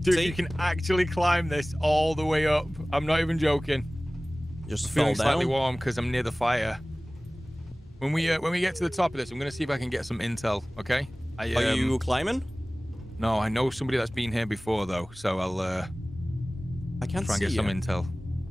Dude, See? you can actually climb this all the way up. I'm not even joking. Just fell Feeling slightly warm because I'm near the fire. When we uh, when we get to the top of this, I'm gonna see if I can get some intel. Okay? I, Are um, you climbing? No, I know somebody that's been here before though, so I'll uh, I can't try and get some intel.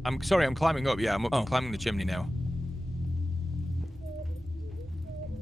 I'm sorry, I'm climbing up. Yeah, I'm, up, I'm Oh. climbing the chimney now.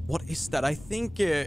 What is that? I think, uh,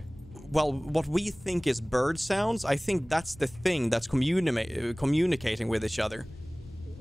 well, what we think is bird sounds, I think that's the thing that's communi- communicating with each other.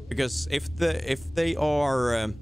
Because if the if they are um,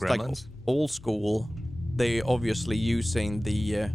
like old school, they obviously using the uh,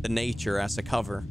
the nature as a cover.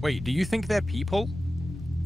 Wait, do you think they're people?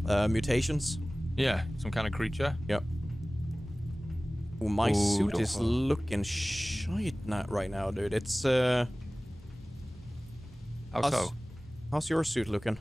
Uh, mutations. Yeah, some kind of creature. Yep. Ooh, my Ooh, suit is looking shite not right now, dude. It's uh, How how's, so? how's your suit looking?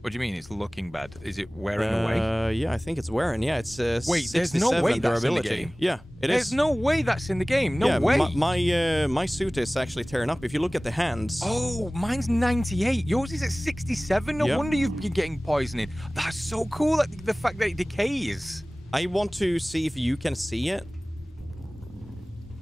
What do you mean? It's looking bad. Is it wearing away? Uh, yeah, I think it's wearing. Yeah, it's uh, Wait, there's no 67 way that's in the durability. game. Yeah, it There's is. no way that's in the game. No yeah, way. My my, uh, my suit is actually tearing up. If you look at the hands. Oh, mine's 98. Yours is at 67. No Yep. wonder you've been getting poisoning. That's so cool. Like, the fact that it decays. I want to see if you can see it.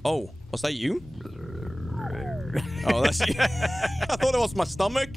Oh, was that you? oh, that's you. I thought it was my stomach.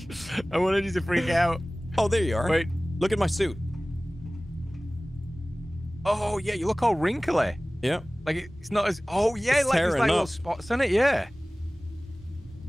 I wanted you to freak out. Oh, there you are. Wait. Look at my suit. Oh yeah, you look all wrinkly. Yeah. Like it's not as. Oh yeah, It's like there's like little up. spots on it. Yeah.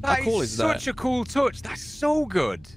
That cool is that? such a cool touch. That's so good.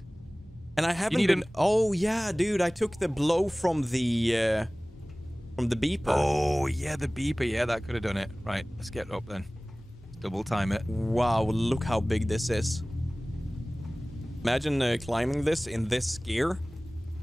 And I haven't been. an- Oh yeah, dude. I took the blow from the uh, from the beeper. Oh yeah, the beeper. Yeah, that could have done it. Right, let's get up then. Double time it. Wow, look how big this is. Imagine uh, climbing this in this gear.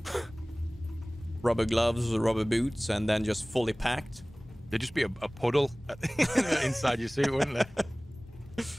rubber gloves, rubber boots, and then just fully packed. There'd just be a, a puddle inside your suit, wouldn't there?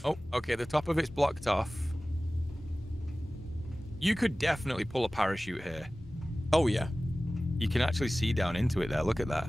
Oh, okay. The top of it's blocked off. You could definitely pull a parachute here. Oh yeah. You can actually see down into it there. Look at that.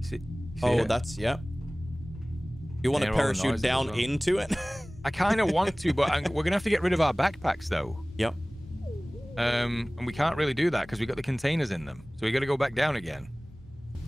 See, see Oh, it? that's yeah. You want to Hear all the parachute down well. into it? I kind of want to, but I'm, we're gonna have to get rid of our backpacks though. yep. Um, and we can't really do that because we got the containers in them. So we got to go back down again.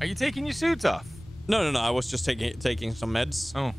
Are you taking your suit off? No, no, no. I was just taking taking some meds. Oh, you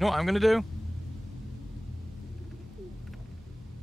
know what I'm gonna do?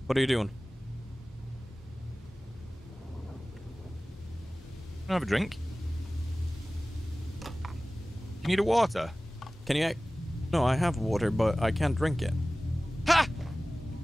What are you doing? I'm have a drink. You need a water? Can you? No, I have water, but I can't drink it. Ha!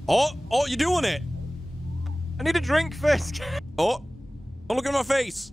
Oh, oh, you're doing it. I need a drink first. Oh, don't look at my face.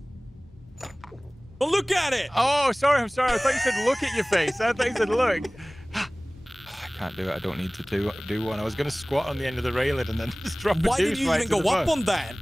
Don't look at it. oh, sorry, I'm sorry. I thought you said look at your face. I thought you said look. Oh, I can't do it. I don't need to do, do one. I was gonna squat on the end of the railing and then just drop Why did you right even go up on that?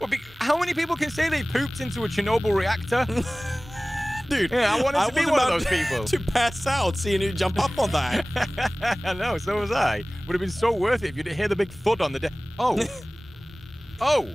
Well, be- how many people can say they pooped into a Chernobyl reactor? Dude, Yeah, I wanted to be one of those people. to pass out seeing you jump up on that. I know, so was I. Would have been so worth it if you didn't hear the big thud on the deck. Oh. oh.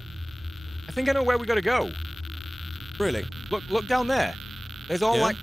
I think I know where we gotta go. really? Look, look down there. There's all Yeah? like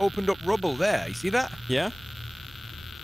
opened up rubble there. You see that? Yeah.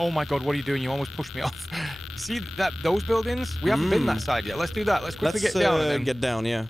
Oh my god, what are you doing? You almost pushed me off. see that those buildings? We haven't been that side yet. Let's do that. Let's quickly Mm. Let's get down uh, and then get down. Yeah.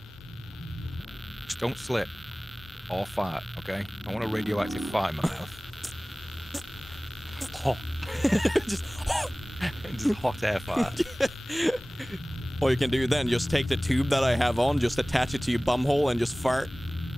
just don't slip or fart, okay? I want a radioactive fart in my mouth. Hot. Just. just hot air fart. Or you can do then just take the tube that I have on, just attach it to your bum hole, and just fart.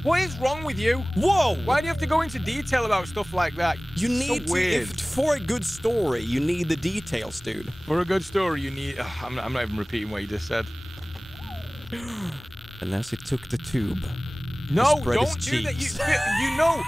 What is wrong with you? Whoa! Why do you have to go into detail about stuff like that? You So need to, weird. if, for a good story, you need the details, dude. For a good story, you need. Ugh, I'm, not, I'm not even repeating what you just said. Unless he took the tube. No, don't do that. You, you know,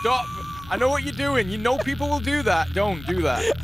stop. I know what you're doing. You know people will do that. Don't do that.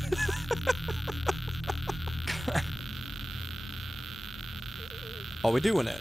Are we doing it?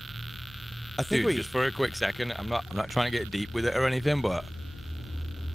I think Dude, we. just for a quick second, I'm not. I'm not trying to get deep with it or anything, but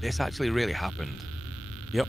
this actually really happened. Yep.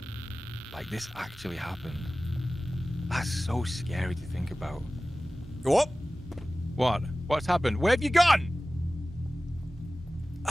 Like this actually happened. That's so scary to think about. Go up. What? What's happened? Where have you gone?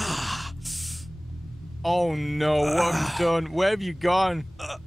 oh no! What have you done? Where have you gone?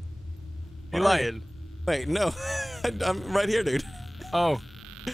You alright. lying? Wait, no. I'm right here, dude. Oh,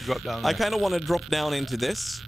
drop down. I kind of want to drop down into this.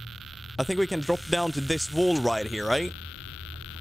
I think we can drop down to this wall right here, right?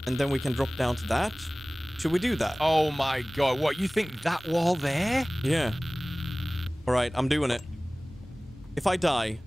And then we can drop down to that. Should we do that? Oh my god! What you think that wall there? Yeah. All right, I'm doing it. If I die,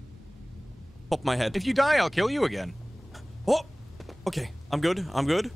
pop my head. If you die, I'll kill you again. Oh! Okay, I'm good. I'm good.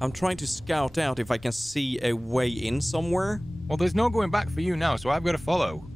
I'm trying to scout out if I can see a way in somewhere. Well, there's no going back for you now, so I've got to follow.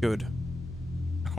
Good.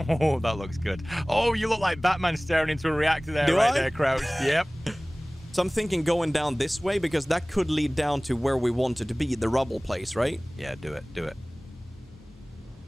Oh, that looks good. Oh, you look like Batman staring into a reactor there, Do right I? there, crouched. Yep. So I'm thinking going down this way because that could lead down to where we wanted to be, the rubble place, right? Yeah, do it, do it.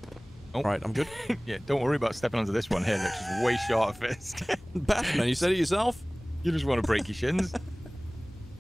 Oh. All right, I'm good. yeah, don't worry about stepping onto this one here, is way short of fist. Batman, you said it yourself? you just want to break your shins.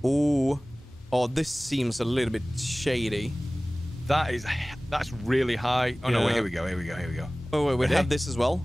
Ooh. Oh, this seems a little bit shady. That is, that's really high. Oh no, wait, here we go, here we go, here we go. Oh, wait, we have this as well?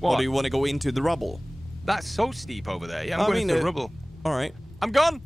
What? Or do you want to go into the rubble? That's so steep over there. Yeah, I'm I going mean, into the uh, rubble. All right. I'm gone.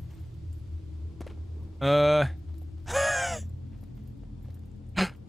Uh,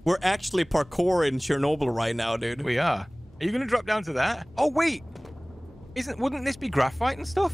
We're actually parkour in Chernobyl right now, dude. we are. Are you going to drop down to that? Oh wait, isn't? Wouldn't this be graphite and stuff?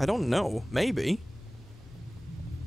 I don't know. Maybe.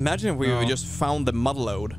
Imagine if we No. just found the mother lode.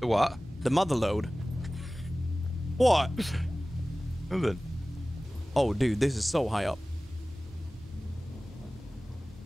The what? The mother lode. What? Nothing. Oh, dude, this is so high up.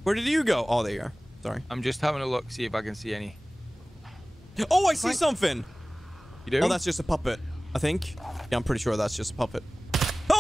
Where did you go? Oh, there you are. Sorry. I'm just having a look, see if I can see any. Oh, I see something. You do? Oh, that's just a puppet. I think. Yeah, I'm pretty sure that's just a puppet.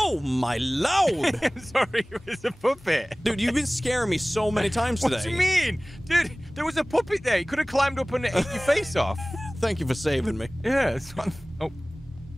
Oh, my loud! Sorry, it was a puppet. Dude, you've been scaring me so many times today. What do you mean? Dude, there was a puppet there. You could have climbed up and ate your face off. Thank you for saving me. Yeah, it's fun. Oh.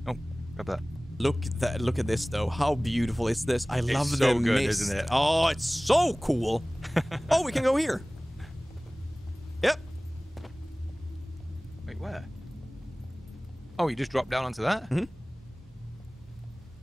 Oh, grab that. Look at that. Look at this though. How beautiful is this? I love so the good, mist. isn't it? Oh, it's so cool. oh, we can go here. Yep. Wait, where? Oh, you just dropped down onto that? Mhm.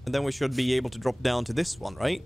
And then we should be able to drop down to this one, right?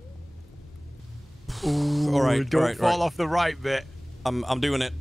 Ooh, all right, don't all right, fall all right. off the right bit. I'm I'm doing it.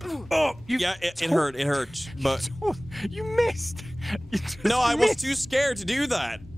Oh, You- yeah, it, it hurt. It hurt. But you missed. You no, I was too scared to do that.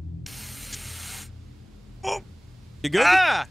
Oh, you good? Ah!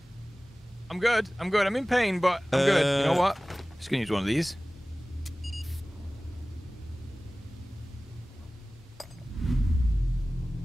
I'm good. I'm good. I'm in pain, but I'm good. You know Uh, what? Just gonna use one of these.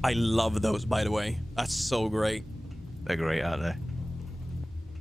I love those, by the way. That's so great. They're great, aren't they?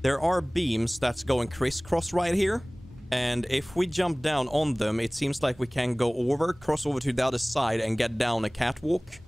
There are beams that's going crisscross right here. And if we jump down on them, it seems like we can go over, cross over to the other side and get down a catwalk.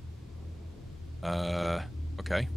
Uh, okay.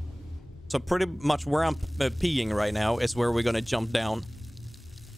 So pretty much where I'm uh, peeing right now is where we're gonna jump down.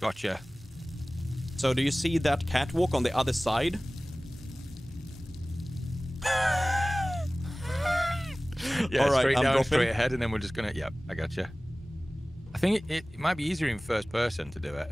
Gotcha. So do you see that catwalk on the other side? Yeah, All right, straight I'm down, dropping. straight ahead, and then we're just gonna. Yep, I got gotcha. You. I think it, it, might be easier in first person to do it.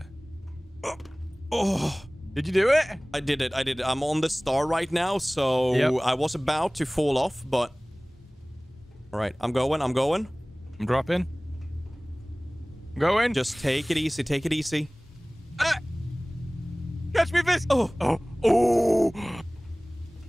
Oh, Did you do it? I did it. I did it. I'm on the star right now, so Yep. I was about to fall off, but... All right, I'm going. I'm going. I'm dropping. I'm going. Just take it easy. Take it easy. Ah! Catch me, Fisk. Oh. Oh. Oh.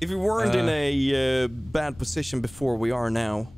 If we weren't in Uh. a uh, bad position before, we are now.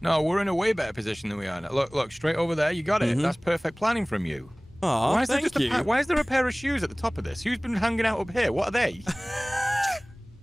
No, we're in a way better position than we are now. Look, look, straight over there. You got it. Mhm. That's perfect planning from you. Aw, why is there thank just you. a why is there a pair of shoes at the top of this? Who's been hanging out up here? What are they?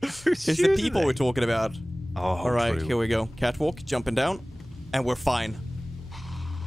It's the people we're talking about. Oh, All right, true. here we go. Catwalk, jumping down, and we're fine.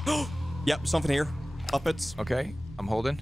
yep, something here. Puppets. Okay, I'm holding.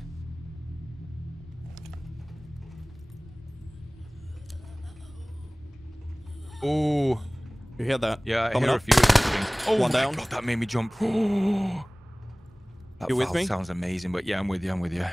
Ooh, You hear that? yeah, I Coming hear up. a few of these things. Oh One my down. god, that made me jump. You with me? Sounds amazing, but yeah, I'm with you. I'm with you.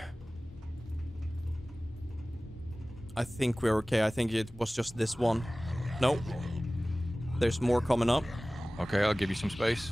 I think we're okay. I think it was just this one. No. There's more coming up. Okay, I'll give you some space.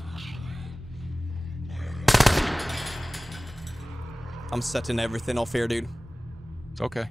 I'm setting everything off here, dude. It's okay.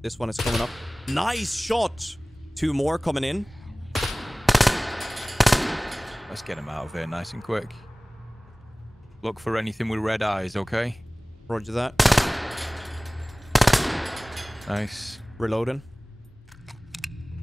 This one is coming up. Nice shot! Two more coming in. Let's get him out of here nice and quick. Look for anything with red eyes, okay? Roger that. Nice. Reloading.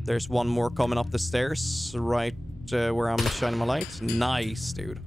There's one more coming up the stairs, right uh, where I'm shining my light. Nice, dude.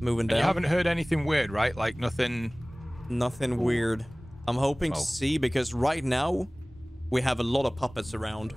Moving And down. you haven't heard anything weird, right? Like nothing. Nothing weird. I'm hoping Oh. to see because right now we have a lot of puppets around.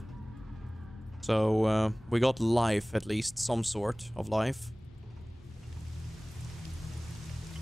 So uh, we got life, at least some sort of life.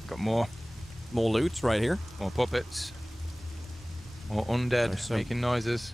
Got more, More loot right here. more puppets, more undead Nice, so- making noises.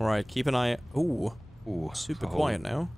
All right, keep an eye. Ooh, Ooh, super whole- quiet now.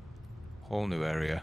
Whole new area.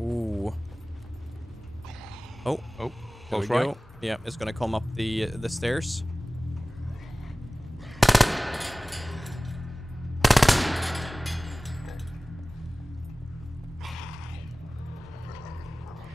Ooh. Oh, Oh, close right. go. Yeah, it's gonna come up the the stairs.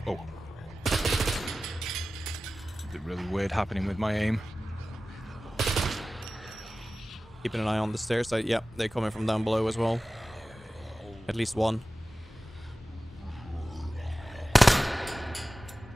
Oh. Something really weird happening with my aim. Keeping an eye on the stairs. I, yeah, they're coming from down below as well. At least one.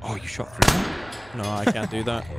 Oh, you shot through. No, I can't do that.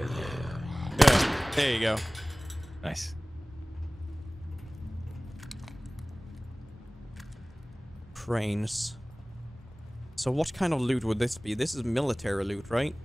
Yeah, there you go. Nice. Cranes. So what kind of loot would this be? This is military loot, right?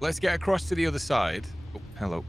Let's get across to the other side. Oh, hello.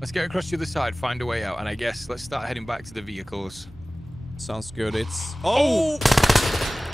Let's get across to the other side, find a way out, and I guess let's start heading back to the vehicles. Sounds good. It's... Oh! oh!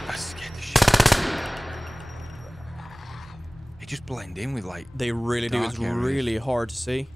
That scared the shit. They just blend in with like. They really do. It's areas. really hard to see.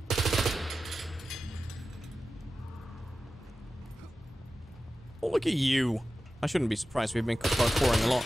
Oh, look at you. I shouldn't be surprised. We've been parkouring a lot.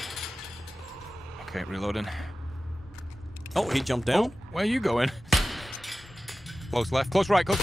Okay, reloading. Oh, he jumped Oh, down. where are you going? Close left, close right, close.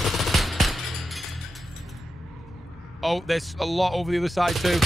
Oh, there's a lot over the other side too.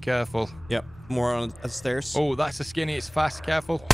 Careful. Yep. More on the stairs. Oh, that's a skinny. It's fast. Careful.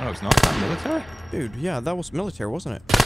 Oh, it's not that military. Dude, yeah, that was military, wasn't it?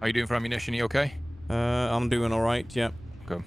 How you doing for ammunition? You okay? Uh, I'm doing all right. Yeah. Okay.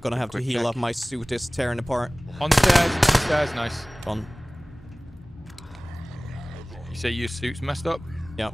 Gonna have to heal check. up. My suit is tearing apart. On the stairs. On the stairs. Nice. Done. You say your suit's messed up? Yeah.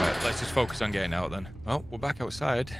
Right, let's just focus on getting out then. Oh, we're back outside.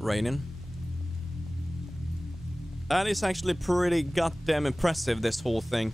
Raining. That is actually pretty goddamn impressive, this whole thing.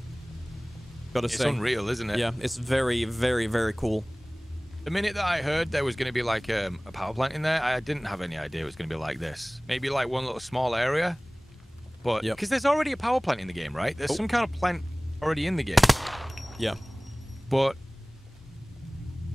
Gotta It's say. unreal, isn't it? Yeah, it's very, very, very cool. The minute that I heard there was going to be like um, a power plant in there, I didn't have any idea it was going to be like this. Maybe like one little small area. But Yep. because there's already a power plant in the game, right? There's Oh. some kind of plant already in the game. Yeah. But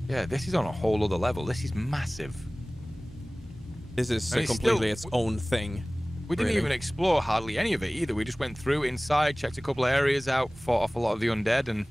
yeah, this is on a whole other level. This is massive. This is uh, completely still- its own thing. We didn't Really? even explore hardly any of it either. We just went through inside, checked a couple of areas out, fought off a lot of the undead, and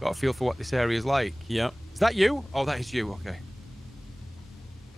got a feel for what this area is like. Yeah. Is that you? Oh, that is you. Okay.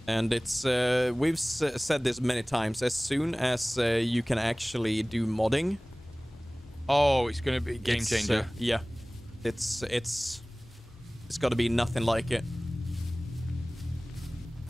And it's, uh, we've s said this many times, as soon as uh, you can actually do modding. Oh, it's going to be game uh, changer. yeah. It's, it's, it's gotta be nothing like it.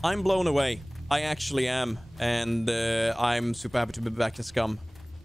I'm blown away. I actually am. And uh, I'm super happy to be back in Scum.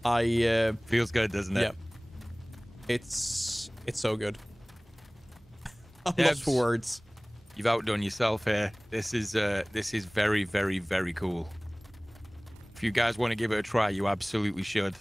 I, uh, Feels good, doesn't it? yeah. It's, it's so good. I'm Devs. lost for words. You've outdone yourself here. This is uh, this is very, very, very cool. If you guys want to give it a try, you absolutely should.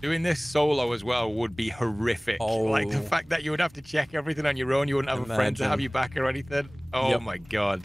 Doing this solo as well would be horrific. Oh. Like the fact that you would have to check everything on your own, you wouldn't have a friend to have you back or anything. Oh Yep. my god.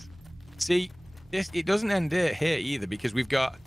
See, this it doesn't end here, here either because we've got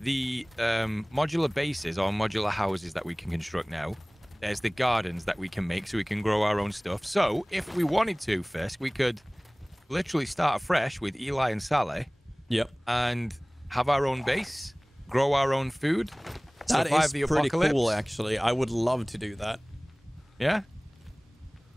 the um, modular bases or modular houses that we can construct now. There's the gardens that we can make so we can grow our own stuff. So if we wanted to, Fisk, we could literally start afresh with Eli and Sally Yep. and have our own base, grow our own food, That survive is the pretty apocalypse. cool, actually. I would love to do that. Yeah.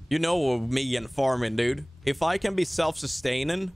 You know me and farming, dude. If I can be self-sustaining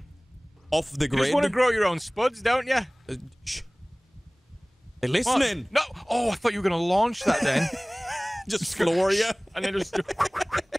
off the You grid, just want to grow your own spuds, don't you? Uh, shh. Hey, listening. No. Oh, I thought you were gonna launch that then, Just floor you. and then just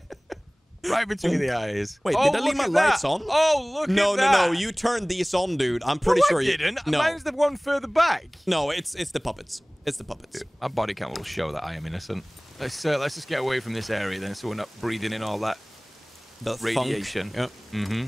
right between the eyes. Wait, oh, did I leave my lights that. on? Oh, look No, no, that. no. You turned these on, dude. I'm No, pretty sure I you didn't. No, Mine's the one further back. no. It's it's the puppets. It's the puppets. My body count will show that I am innocent. Let's uh, let's just get away from this area then, so we're not breathing in all that. The funk. Radiation. Yep. Mm-hmm.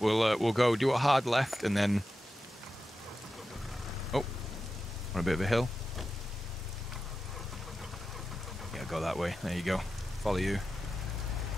We'll uh, we'll go do a hard left and then. Oh, on a bit of a hill. Yeah, go that way. There you go. Follow you.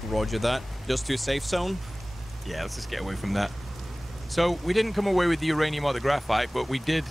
Roger that. Just to a safe zone. Yeah, let's just get away from that. So we didn't come away with the uranium or the graphite, but we did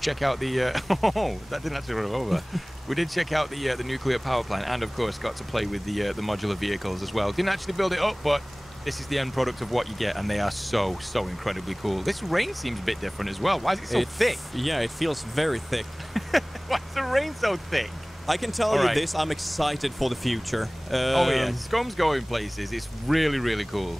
check out the. Uh, oh, that didn't actually run over. we did check out the uh, the nuclear power plant, and of course got to play with the uh, the modular vehicles as well. Didn't actually build it up, but this is the end product of what you get, and they are so so incredibly cool. This rain seems a bit different as well. Why is it so It- thick? Yeah, it feels very thick. Why is the rain so thick? I can tell All you right. this. I'm excited for the future. Oh yeah, Um, Scum's going places. It's really, really cool.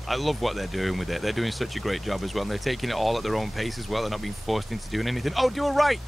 I love what they're doing with it. They're doing such a great job as well. And they're taking it all at their own pace as well. They're not being forced into doing anything. Oh, do it right.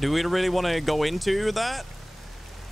Do we really want to go into that?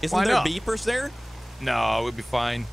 Isn't Why there not? beepers there? No, we'll be fine.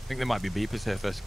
I think there might be beepers here first.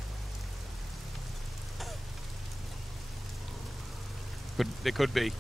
Could they could be.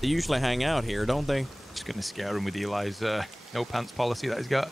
They usually hang out here, don't they? Just gonna scare him with Eli's uh, no pants policy that he's got. I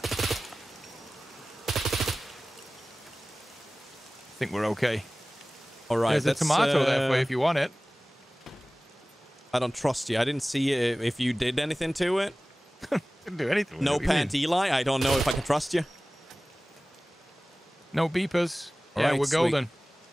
think we're okay. All right. There's a tomato there for uh, you if you want it. I don't trust you. I didn't see if you did anything to it. Didn't do anything. No it. What do you mean? pant Eli. I don't know if I can trust you. No beepers. All yeah, right, we're sweet. golden.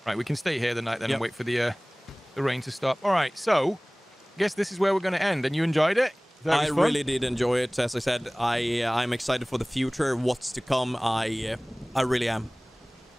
Right, we can stay here the night then Yep. and wait for the uh, the rain to stop. All right, so I guess this is where we're going to end. And you enjoyed it? I fun? really did enjoy it. As I said, I uh, I'm excited for the future. What's to come? I uh, I really am.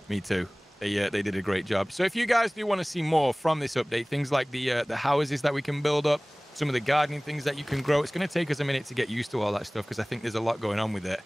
Me too. They uh, they did a great job. So if you guys do want to see more from this update, things like the uh, the houses that we can build up, some of the gardening things that you can grow, it's going to take us a minute to get used to all that stuff because I think there's a lot going on with it.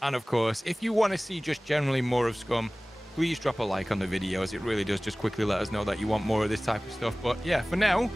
And of course, if you want to see just generally more of Scum, please drop a like on the videos. It really does just quickly let us know that you want more of this type of stuff. But yeah, for now,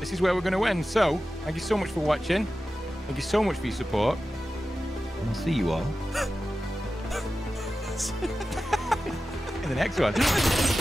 this is where we're going to end. So thank you so much for watching. Thank you so much for your support. And I'll see you all in the next one.